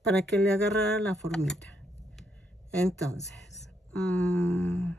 para que le agarrara la formita. Entonces, mmm,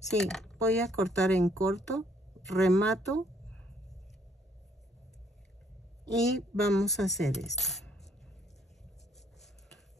Sí, voy a cortar en corto, remato y vamos a hacer esto.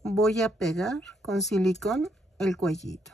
Voy a pegar con silicón el cuellito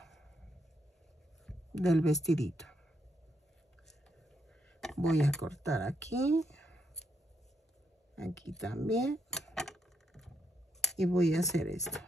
del vestidito. Voy a cortar aquí, aquí también y voy a hacer esto.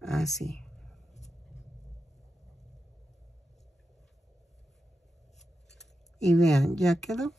Así. Y vean, ya quedó.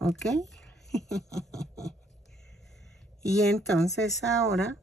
¿Ok? y entonces ahora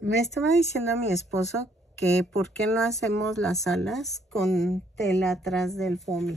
me estaba diciendo mi esposo que por qué no hacemos las alas con tela atrás del foamy.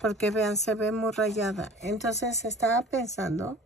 Porque vean, se ve muy rayada. Entonces estaba pensando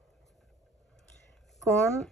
con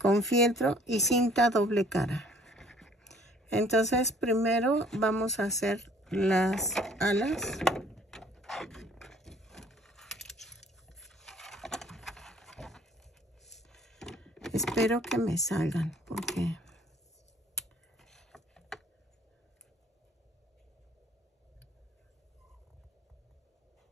con fieltro y cinta doble cara. Entonces primero vamos a hacer las alas. Espero que me salgan porque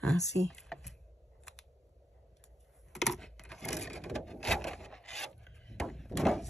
así.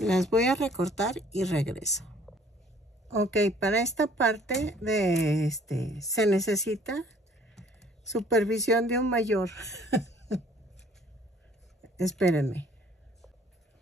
Las voy a recortar y regreso. Ok, para esta parte de este se necesita supervisión de un mayor. Espérenme.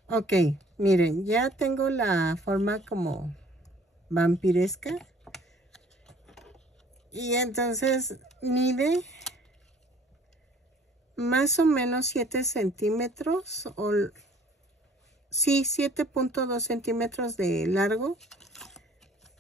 Ok, miren, ya tengo la forma como vampiresca. Y entonces mide más o menos 7 centímetros o sí 7.2 centímetros de largo.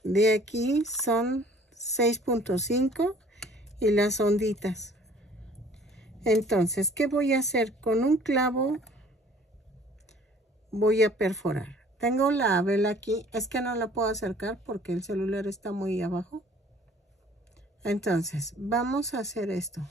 De aquí son 6.5 y las onditas. Entonces qué voy a hacer con un clavo voy a perforar. Tengo la vela aquí. Es que no la puedo acercar porque el celular está muy abajo. Entonces vamos a hacer esto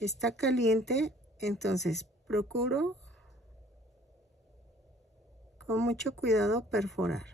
está caliente, entonces procuro con mucho cuidado perforar.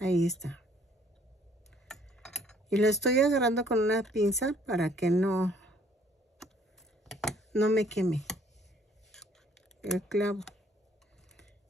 Ahí está. Y lo estoy agarrando con una pinza para que no, no me queme el clavo.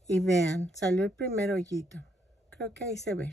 Y vean, salió el primer hoyito. Creo que ahí se ve.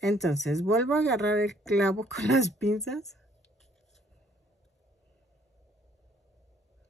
Entonces, vuelvo a agarrar el clavo con las pinzas.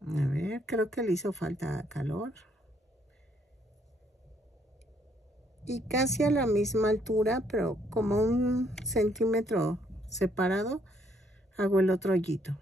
A ver, creo que le hizo falta calor. Y casi a la misma altura, pero como un centímetro separado, hago el otro hoyito.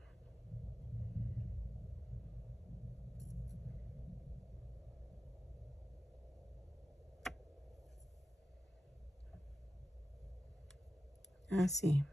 Así.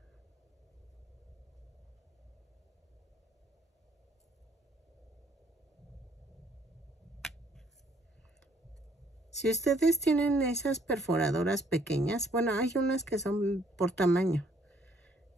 Si ustedes tienen esas perforadoras pequeñas, bueno, hay unas que son por tamaño.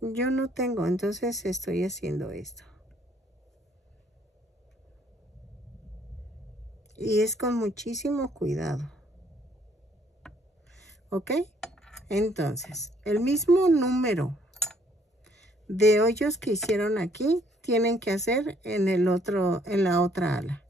Yo no tengo, entonces estoy haciendo esto. Y es con muchísimo cuidado. ¿Ok? Entonces, el mismo número de hoyos que hicieron aquí, tienen que hacer en el otro, en la otra ala.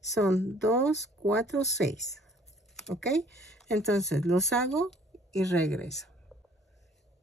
Son 2, 4, 6. ¿Ok? Entonces, los hago y regreso.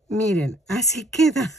Miren, así queda.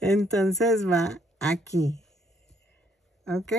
Entonces va aquí. ¿Ok?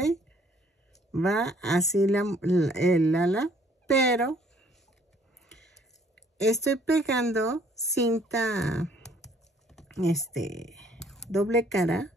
Va así la, el ala pero estoy pegando cinta este doble cara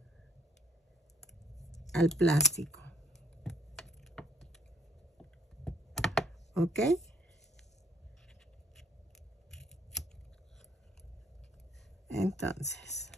al plástico. Ok entonces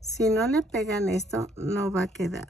si no le pegan esto no va a quedar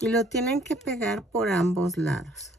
y lo tienen que pegar por ambos lados.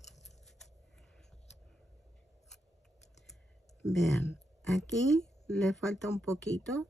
Vean, aquí le falta un poquito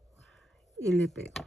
y le pego.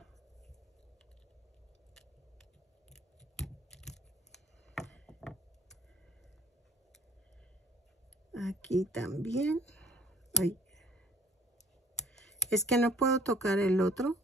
aquí también Ay. es que no puedo tocar el otro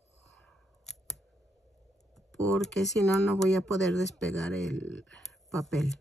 porque si no no voy a poder despegar el papel.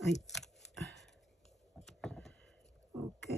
Ay. ok.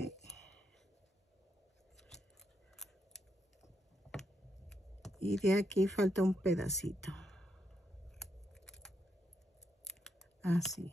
Y de aquí falta un pedacito. Así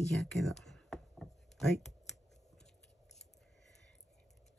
y ya quedó. Ay.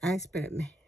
Ah espérenme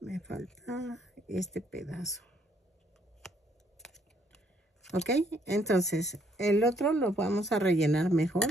me falta este pedazo. Ok entonces el otro lo vamos a rellenar mejor.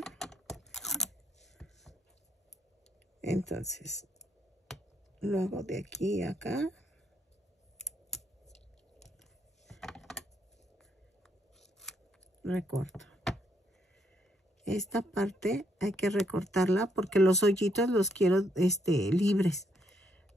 Entonces lo hago de aquí a acá recorto. Esta parte hay que recortarla porque los hoyitos los quiero este libres.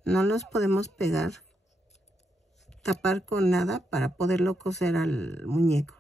No los podemos pegar tapar con nada para poderlo coser al muñeco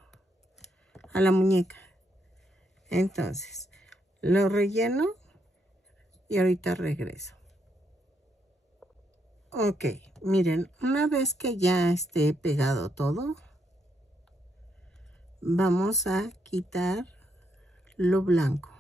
a la muñeca. Entonces lo relleno y ahorita regreso. Ok miren una vez que ya esté pegado todo vamos a quitar lo blanco.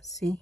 Así.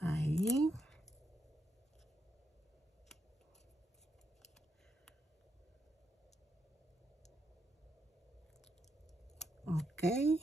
Ahí ok.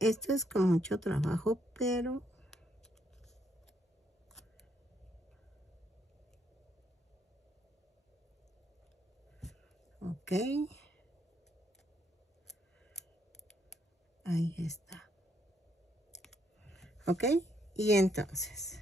Esto es con mucho trabajo pero ok. Ahí está. Ok y entonces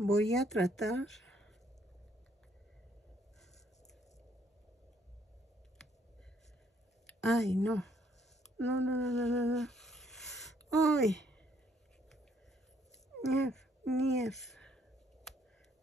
voy a tratar ay no. No no no no no ay. Nief, nief.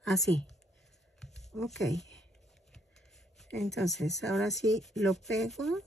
así. Ok. Entonces ahora sí lo pego.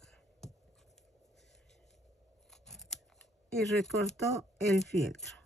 Y recorto el fieltro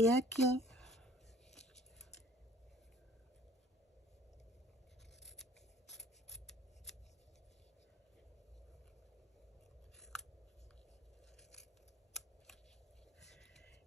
y aquí.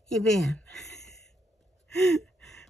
Y vean.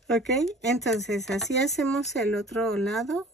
Ok entonces así hacemos el otro lado.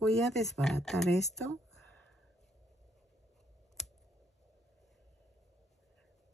Voy a desbaratar esto.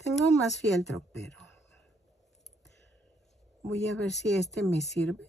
Tengo más fieltro pero Voy a ver si este me sirve.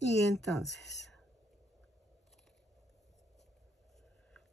Y entonces,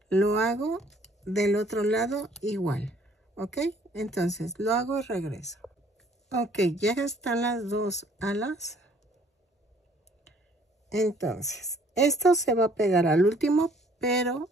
lo hago del otro lado igual. ¿Ok? Entonces, lo hago y regreso. Ok, ya están las dos alas. Entonces, esto se va a pegar al último, pero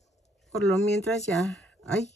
por lo mientras ya... ¡Ay!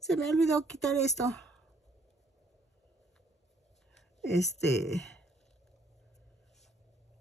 Se me olvidó quitar esto. Este.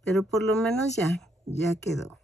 Pero por lo menos ya, ya quedó.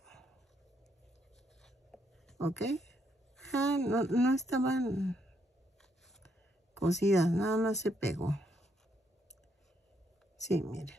¿Ok? Ah, no, no estaban cosidas, nada más se pegó. Sí, miren.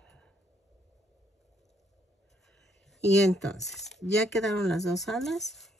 Y entonces, ya quedaron las dos alas.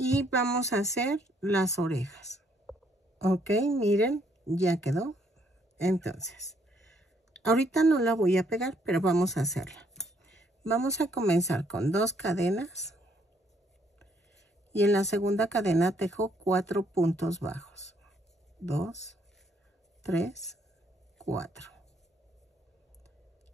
Y vamos a hacer las orejas. Ok, miren, ya quedó. Entonces, ahorita no la voy a pegar, pero vamos a hacerla. Vamos a comenzar con dos cadenas. Y en la segunda cadena tejo cuatro puntos bajos. Dos, tres, cuatro.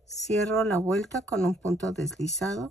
Cierro la vuelta con un punto deslizado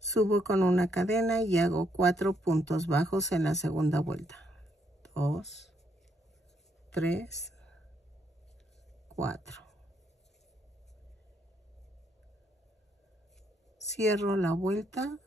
Subo con una cadena y hago cuatro puntos bajos en la segunda vuelta. Dos, tres, cuatro. Cierro la vuelta.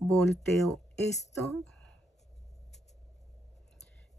Volteo esto.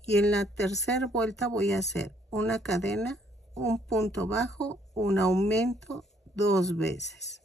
Y en la tercera vuelta voy a hacer una cadena, un punto bajo, un aumento dos veces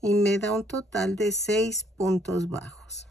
y me da un total de seis puntos bajos.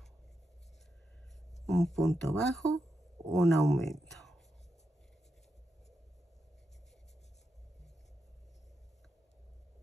Un punto bajo, un aumento.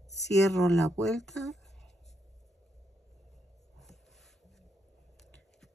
Cierro la vuelta.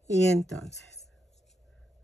Y entonces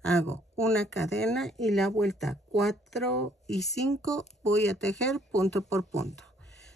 hago una cadena y la vuelta 4 y 5 voy a tejer punto por punto.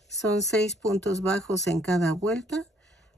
Son seis puntos bajos en cada vuelta.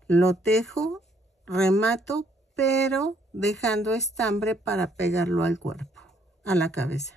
Lo tejo, remato, pero dejando estambre para pegarlo al cuerpo, a la cabeza.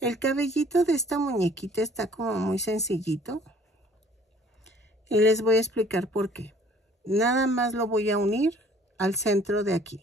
El cabellito de esta muñequita está como muy sencillito. Y les voy a explicar por qué. Nada más lo voy a unir al centro de aquí.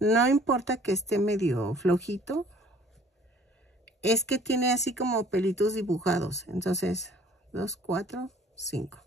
No importa que esté medio flojito. Es que tiene así como pelitos dibujados. Entonces 2, 4, 5.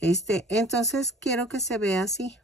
Este, entonces quiero que se vea así,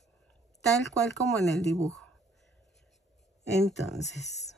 tal cual como en el dibujo. Entonces,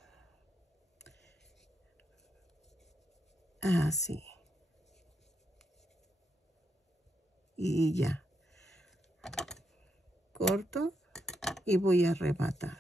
así. Y ya. Corto y voy a rematar.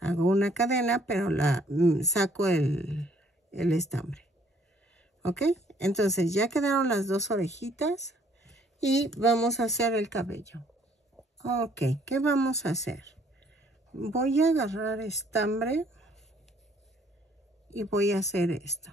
Hago una cadena, pero la mm, saco el, el estambre. ¿Ok? Entonces ya quedaron las dos orejitas y vamos a hacer el cabello. Ok, ¿qué vamos a hacer? Voy a agarrar estambre y voy a hacer esto.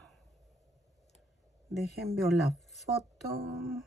Dejen ver la foto.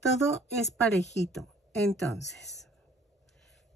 Todo es parejito. Entonces,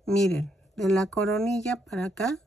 miren, de la coronilla para acá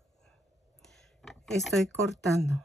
estoy cortando.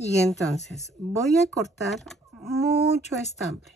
Y entonces voy a cortar mucho estambre.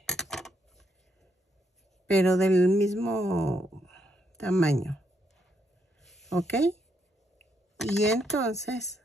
Pero del mismo tamaño. ¿Ok? Y entonces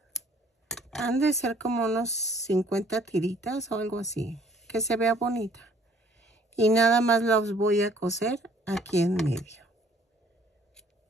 han de ser como unos 50 tiritas o algo así. Que se vea bonita. Y nada más los voy a coser aquí en medio.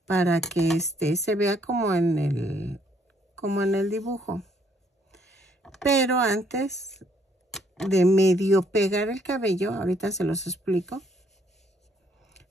Para que este se vea como en el, como en el dibujo. Pero antes de medio pegar el cabello, ahorita se los explico,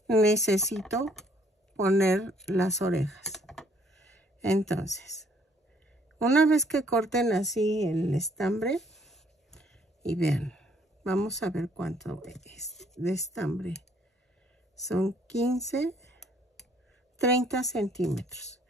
necesito poner las orejas. Entonces, una vez que corten así el estambre, y vean, vamos a ver cuánto es de estambre. Son 15, 30 centímetros.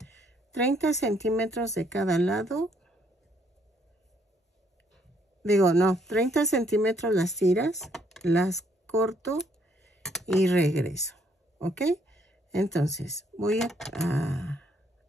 30 centímetros de cada lado digo, no, 30 centímetros las tiras, las corto y regreso, ¿ok? Entonces, voy a,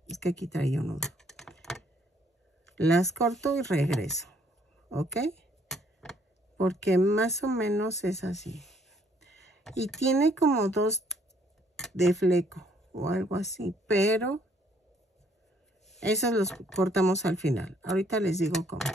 es que aquí traía un nudo. Las corto y regreso, ¿ok? Porque más o menos es así. Y tiene como dos de fleco o algo así, pero esos los cortamos al final. Ahorita les digo cómo.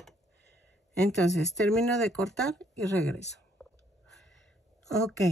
Entonces termino de cortar y regreso. Ok,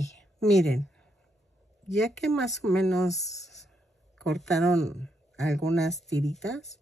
miren, ya que más o menos cortaron algunas tiritas,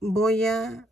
voy a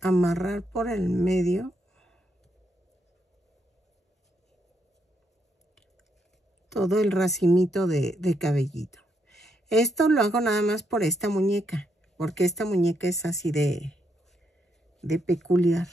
amarrar por el medio todo el racimito de, de cabellito. Esto lo hago nada más por esta muñeca porque esta muñeca es así de, de peculiar.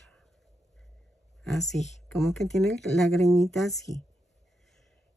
Así, como que tiene la greñita así.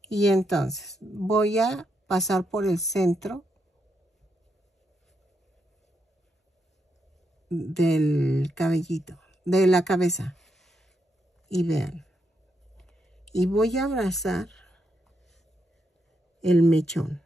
Y entonces voy a pasar por el centro del cabellito, de la cabeza. Y vean. Y voy a abrazar el mechón.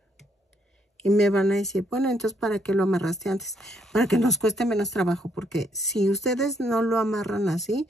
Y me van a decir, bueno, entonces, ¿para qué lo amarraste antes? Para que nos cueste menos trabajo, porque si ustedes no lo amarran así,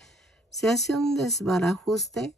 se hace un desbarajuste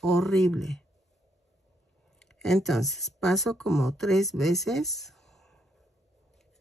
horrible. Entonces, paso como tres veces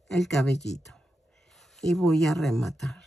el cabellito y voy a rematar.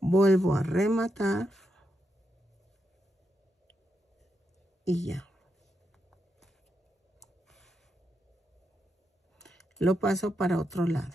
Vuelvo a rematar y ya. Lo paso para otro lado.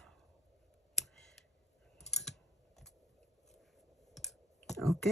¿Ok?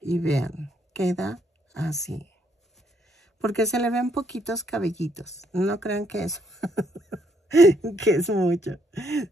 Y vean, queda así. Porque se le ven poquitos cabellitos. No crean que es, que es mucho.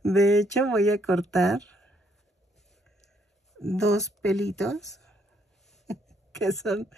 De hecho, voy a cortar dos pelitos que son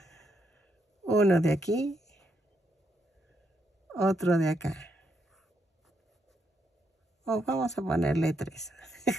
uno de aquí otro de acá. O vamos a ponerle tres.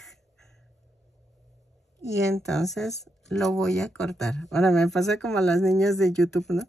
y entonces lo voy a cortar. Ahora me pasa como a las niñas de YouTube, ¿no?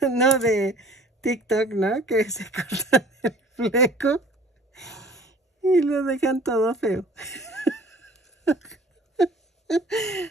no de TikTok, ¿no? Que se cortan el fleco y lo dejan todo feo.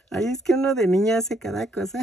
Ay, es que uno de niña hace cada cosa.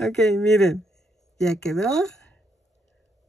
ok, miren, ya quedó.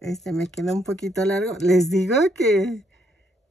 Este me queda un poquito largo. Les digo que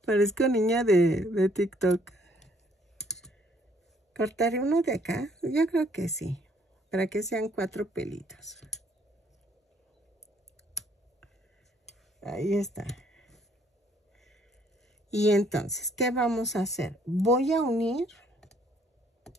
parezco niña de, de TikTok. ¿Cortaré uno de acá? Yo creo que sí. Para que sean cuatro pelitos. Ahí está. Y entonces, ¿qué vamos a hacer? Voy a unir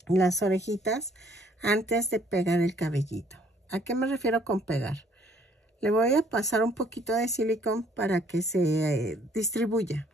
las orejitas antes de pegar el cabellito. ¿A qué me refiero con pegar? Le voy a pasar un poquito de silicón para que se eh, distribuya.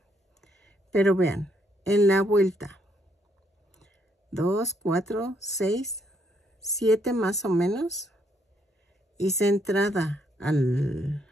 Pero vean, en la vuelta. 2, 4, 6, 7 más o menos. Y centrada al,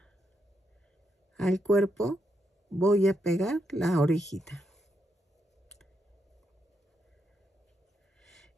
al cuerpo, voy a pegar la orejita.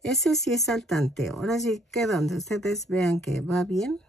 Ese sí es saltante. Ahora sí que donde ustedes vean que va bien,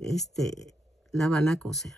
este, la van a coser.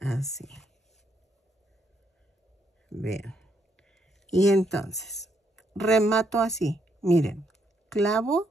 Así. Vean. Y entonces, remato así. Miren, clavo,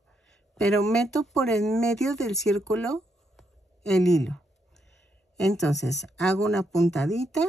pero meto por en medio del círculo el hilo. Entonces, hago una puntadita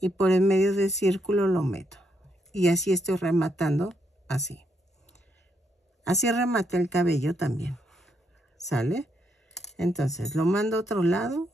y por en medio del círculo lo meto. Y así estoy rematando así. Así remate el cabello también. ¿Sale? Entonces lo mando otro lado.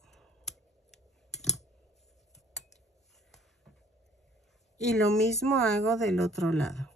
Y lo mismo hago del otro lado.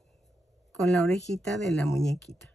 Con la orejita de la muñequita.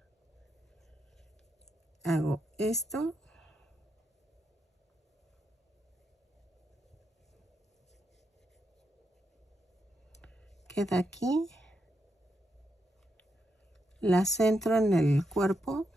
Hago esto. Queda aquí la centro en el cuerpo.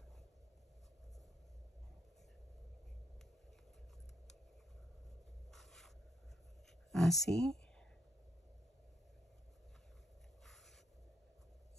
Así.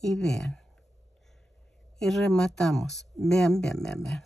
Y vean. Y rematamos. Vean vean vean vean.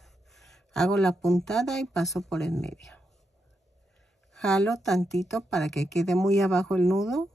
Hago la puntada y paso por el medio. Jalo tantito para que quede muy abajo el nudo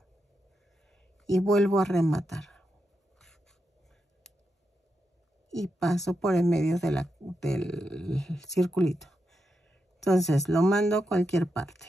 y vuelvo a rematar y paso por el medio de la, del circulito. Entonces lo mando a cualquier parte.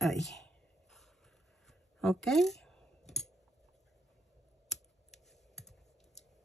Ahí. ¿Ok?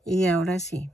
Y ahora sí.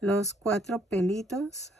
Los cuatro pelitos.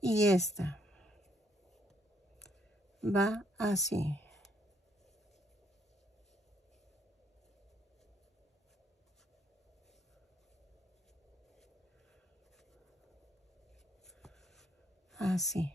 Y esta. Va así. Así.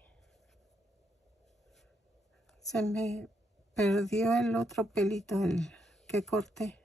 Se me perdió el otro pelito, el que corté.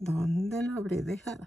¿Dónde lo habré dejado?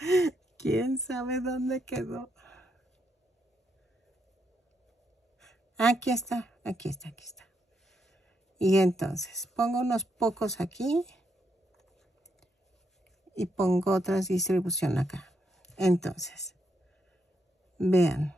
¿Quién sabe dónde quedó? Aquí está, aquí está, aquí está. Y entonces pongo unos pocos aquí y pongo otra distribución acá. Entonces, vean.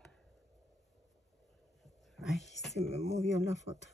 Ay, se me movió la foto.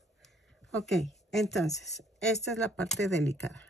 Ok, entonces, esta es la parte delicada.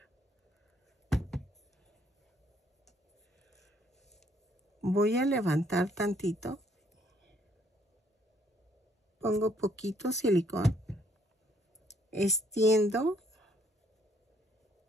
Voy a levantar tantito. Pongo poquito silicón. Extiendo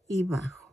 y bajo.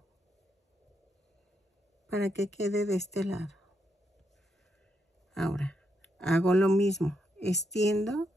Para que quede de este lado. Ahora, hago lo mismo. Extiendo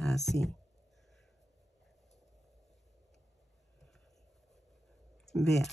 Así. Vean.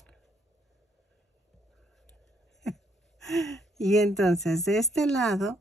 y entonces de este lado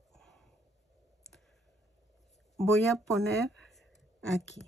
voy a poner aquí.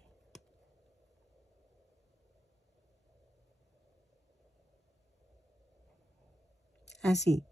Así.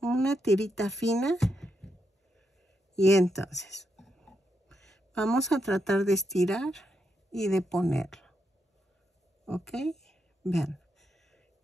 Una tirita fina. Y entonces Vamos a tratar de estirar y de ponerlo. ¿Ok? Vean.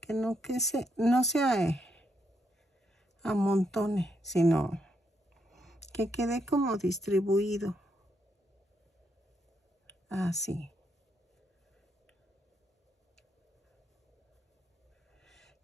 Que no, que se, no eh, amontone, sino que quede como distribuido. Así.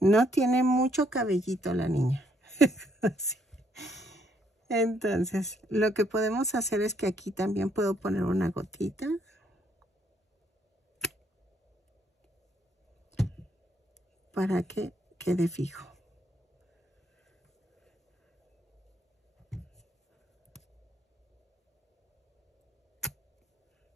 No tiene mucho cabellito la niña. Entonces, lo que podemos hacer es que aquí también puedo poner una gotita. Para que quede fijo.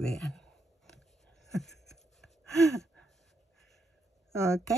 Vean. ok.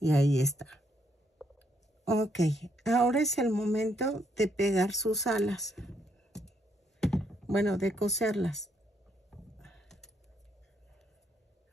Y ahí está. Ok, ahora es el momento de pegar sus alas. Bueno, de coserlas.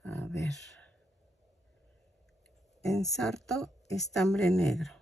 A ver. Ensarto estambre negro.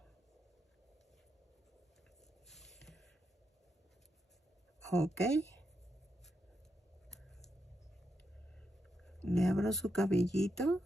Le abro su cabellito.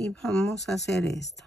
y vamos a hacer esto.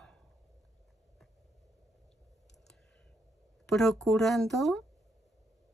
Procurando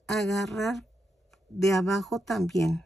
agarrar de abajo también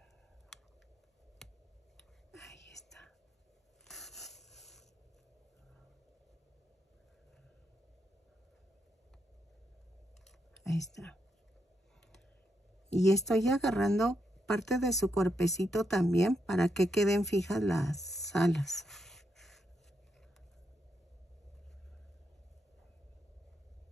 y estoy agarrando parte de su cuerpecito también para que queden fijas las alas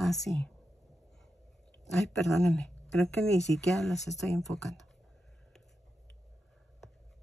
Así. Ah, Ay, perdónenme. Creo que ni siquiera las estoy enfocando.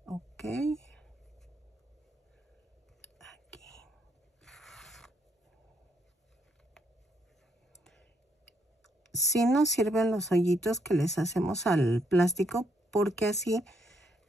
Ok. Sí nos sirven los hoyitos que les hacemos al plástico porque así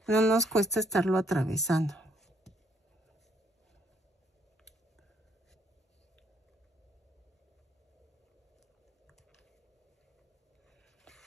no nos cuesta estarlo atravesando.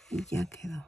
y ya quedó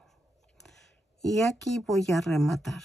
y aquí voy a rematar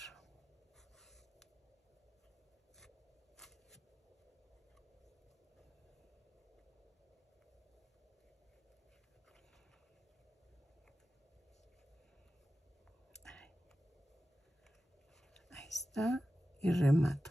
y remato.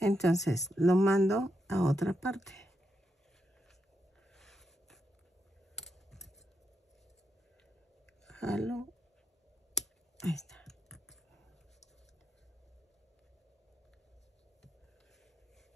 Entonces lo mando a otra parte. Jalo. Ahí está.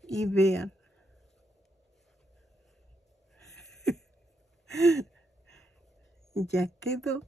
Y vean. ya quedó.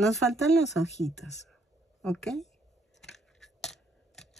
Nos faltan los ojitos, ¿ok?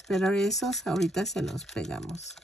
Pero esos ahorita se los pegamos.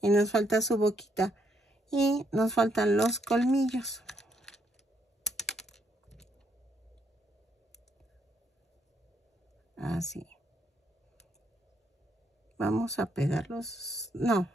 Y nos falta su boquita. Y nos faltan los colmillos. Así. Vamos a pegarlos. No.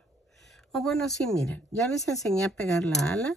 O bueno, sí, miren. Ya les enseñé a pegar la ala.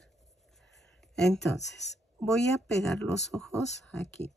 Entonces, voy a pegar los ojos aquí.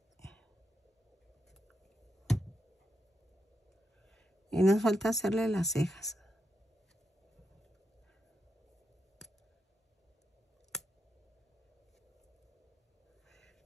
Y nos falta hacerle las cejas.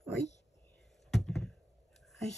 Ay. Ay.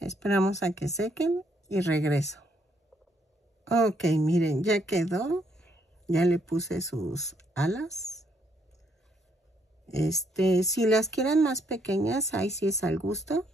Esperamos a que sequen y regreso. Ok, miren, ya quedó. Ya le puse sus alas. Este, si las quieren más pequeñas, ahí sí es al gusto.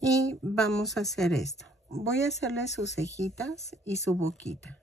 Y vamos a hacer esto. Voy a hacerle sus cejitas y su boquita.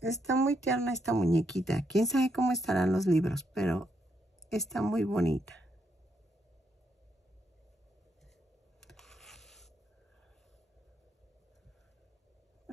Está muy tierna esta muñequita. Quién sabe cómo estarán los libros, pero está muy bonita.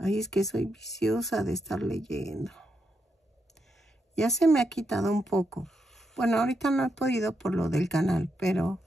Ay, es que soy viciosa de estar leyendo. Ya se me ha quitado un poco. Bueno, ahorita no he podido por lo del canal, pero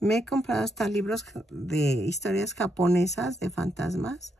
me he comprado hasta libros de historias japonesas de fantasmas.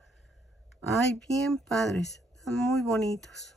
Ay, bien padres. Están muy bonitos.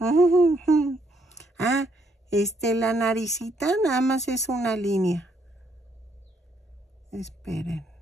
Ah, este, la naricita nada más es una línea. Esperen.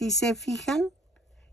Si se fijan,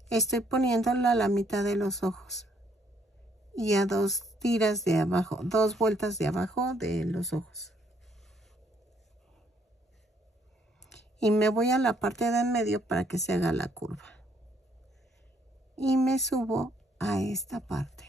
estoy poniéndola a la mitad de los ojos. Y a dos tiras de abajo, dos vueltas de abajo de los ojos. Y me voy a la parte de en medio para que se haga la curva y me subo a esta parte.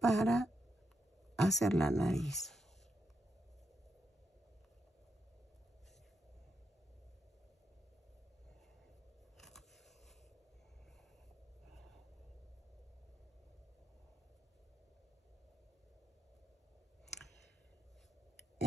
Para hacer la nariz.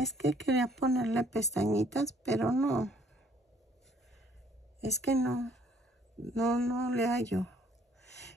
Es que quería ponerle pestañitas, pero no. Es que no, no, no le hallo.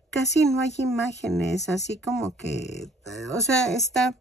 Casi no hay imágenes, así como que, o sea, está,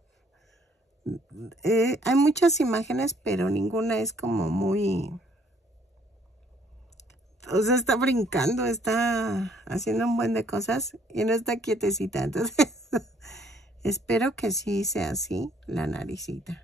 eh, hay muchas imágenes, pero ninguna es como muy, o sea, está brincando, está haciendo un buen de cosas y no está quietecita. Entonces, espero que sí sea así la naricita.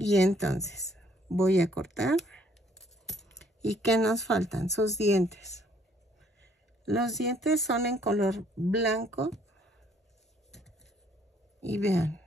Y entonces, voy a cortar. ¿Y qué nos faltan? Sus dientes. Los dientes son en color blanco. Y vean.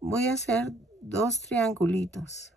Voy a hacer dos triangulitos.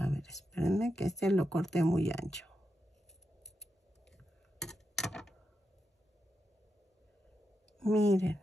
A ver, espérenme que este lo corté muy ancho. Miren.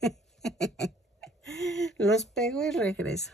Los pego y regreso.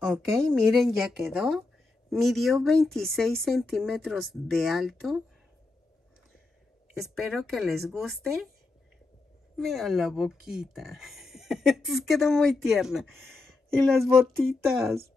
Ok, miren, ya quedó. Midió 26 centímetros de alto. Espero que les guste. Vean la boquita. quedó muy tierna. Y las botitas.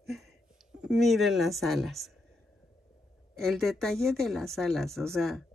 Miren las alas. El detalle de las alas, o sea,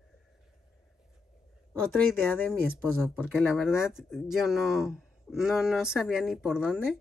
otra idea de mi esposo, porque la verdad yo no, no, no sabía ni por dónde,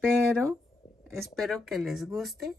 pero espero que les guste,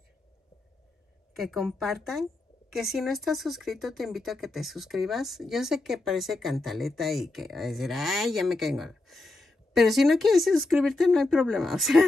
que compartan, que si no estás suscrito, te invito a que te suscribas. Yo sé que parece cantaleta y que a decir, ay, ya me caigo. Pero si no quieres suscribirte, no hay problema. O sea,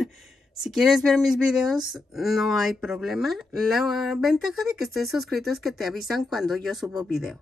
si quieres ver mis videos, no hay problema. La ventaja de que estés suscrito es que te avisan cuando yo subo video.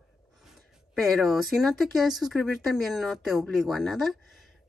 Pero si no te quieres suscribir, también no te obligo a nada.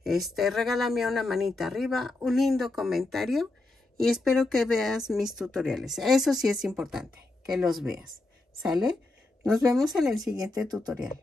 Este, regálame una manita arriba, un lindo comentario y espero que veas mis tutoriales. Eso sí es importante, que los veas. ¿Sale? Nos vemos en el siguiente tutorial.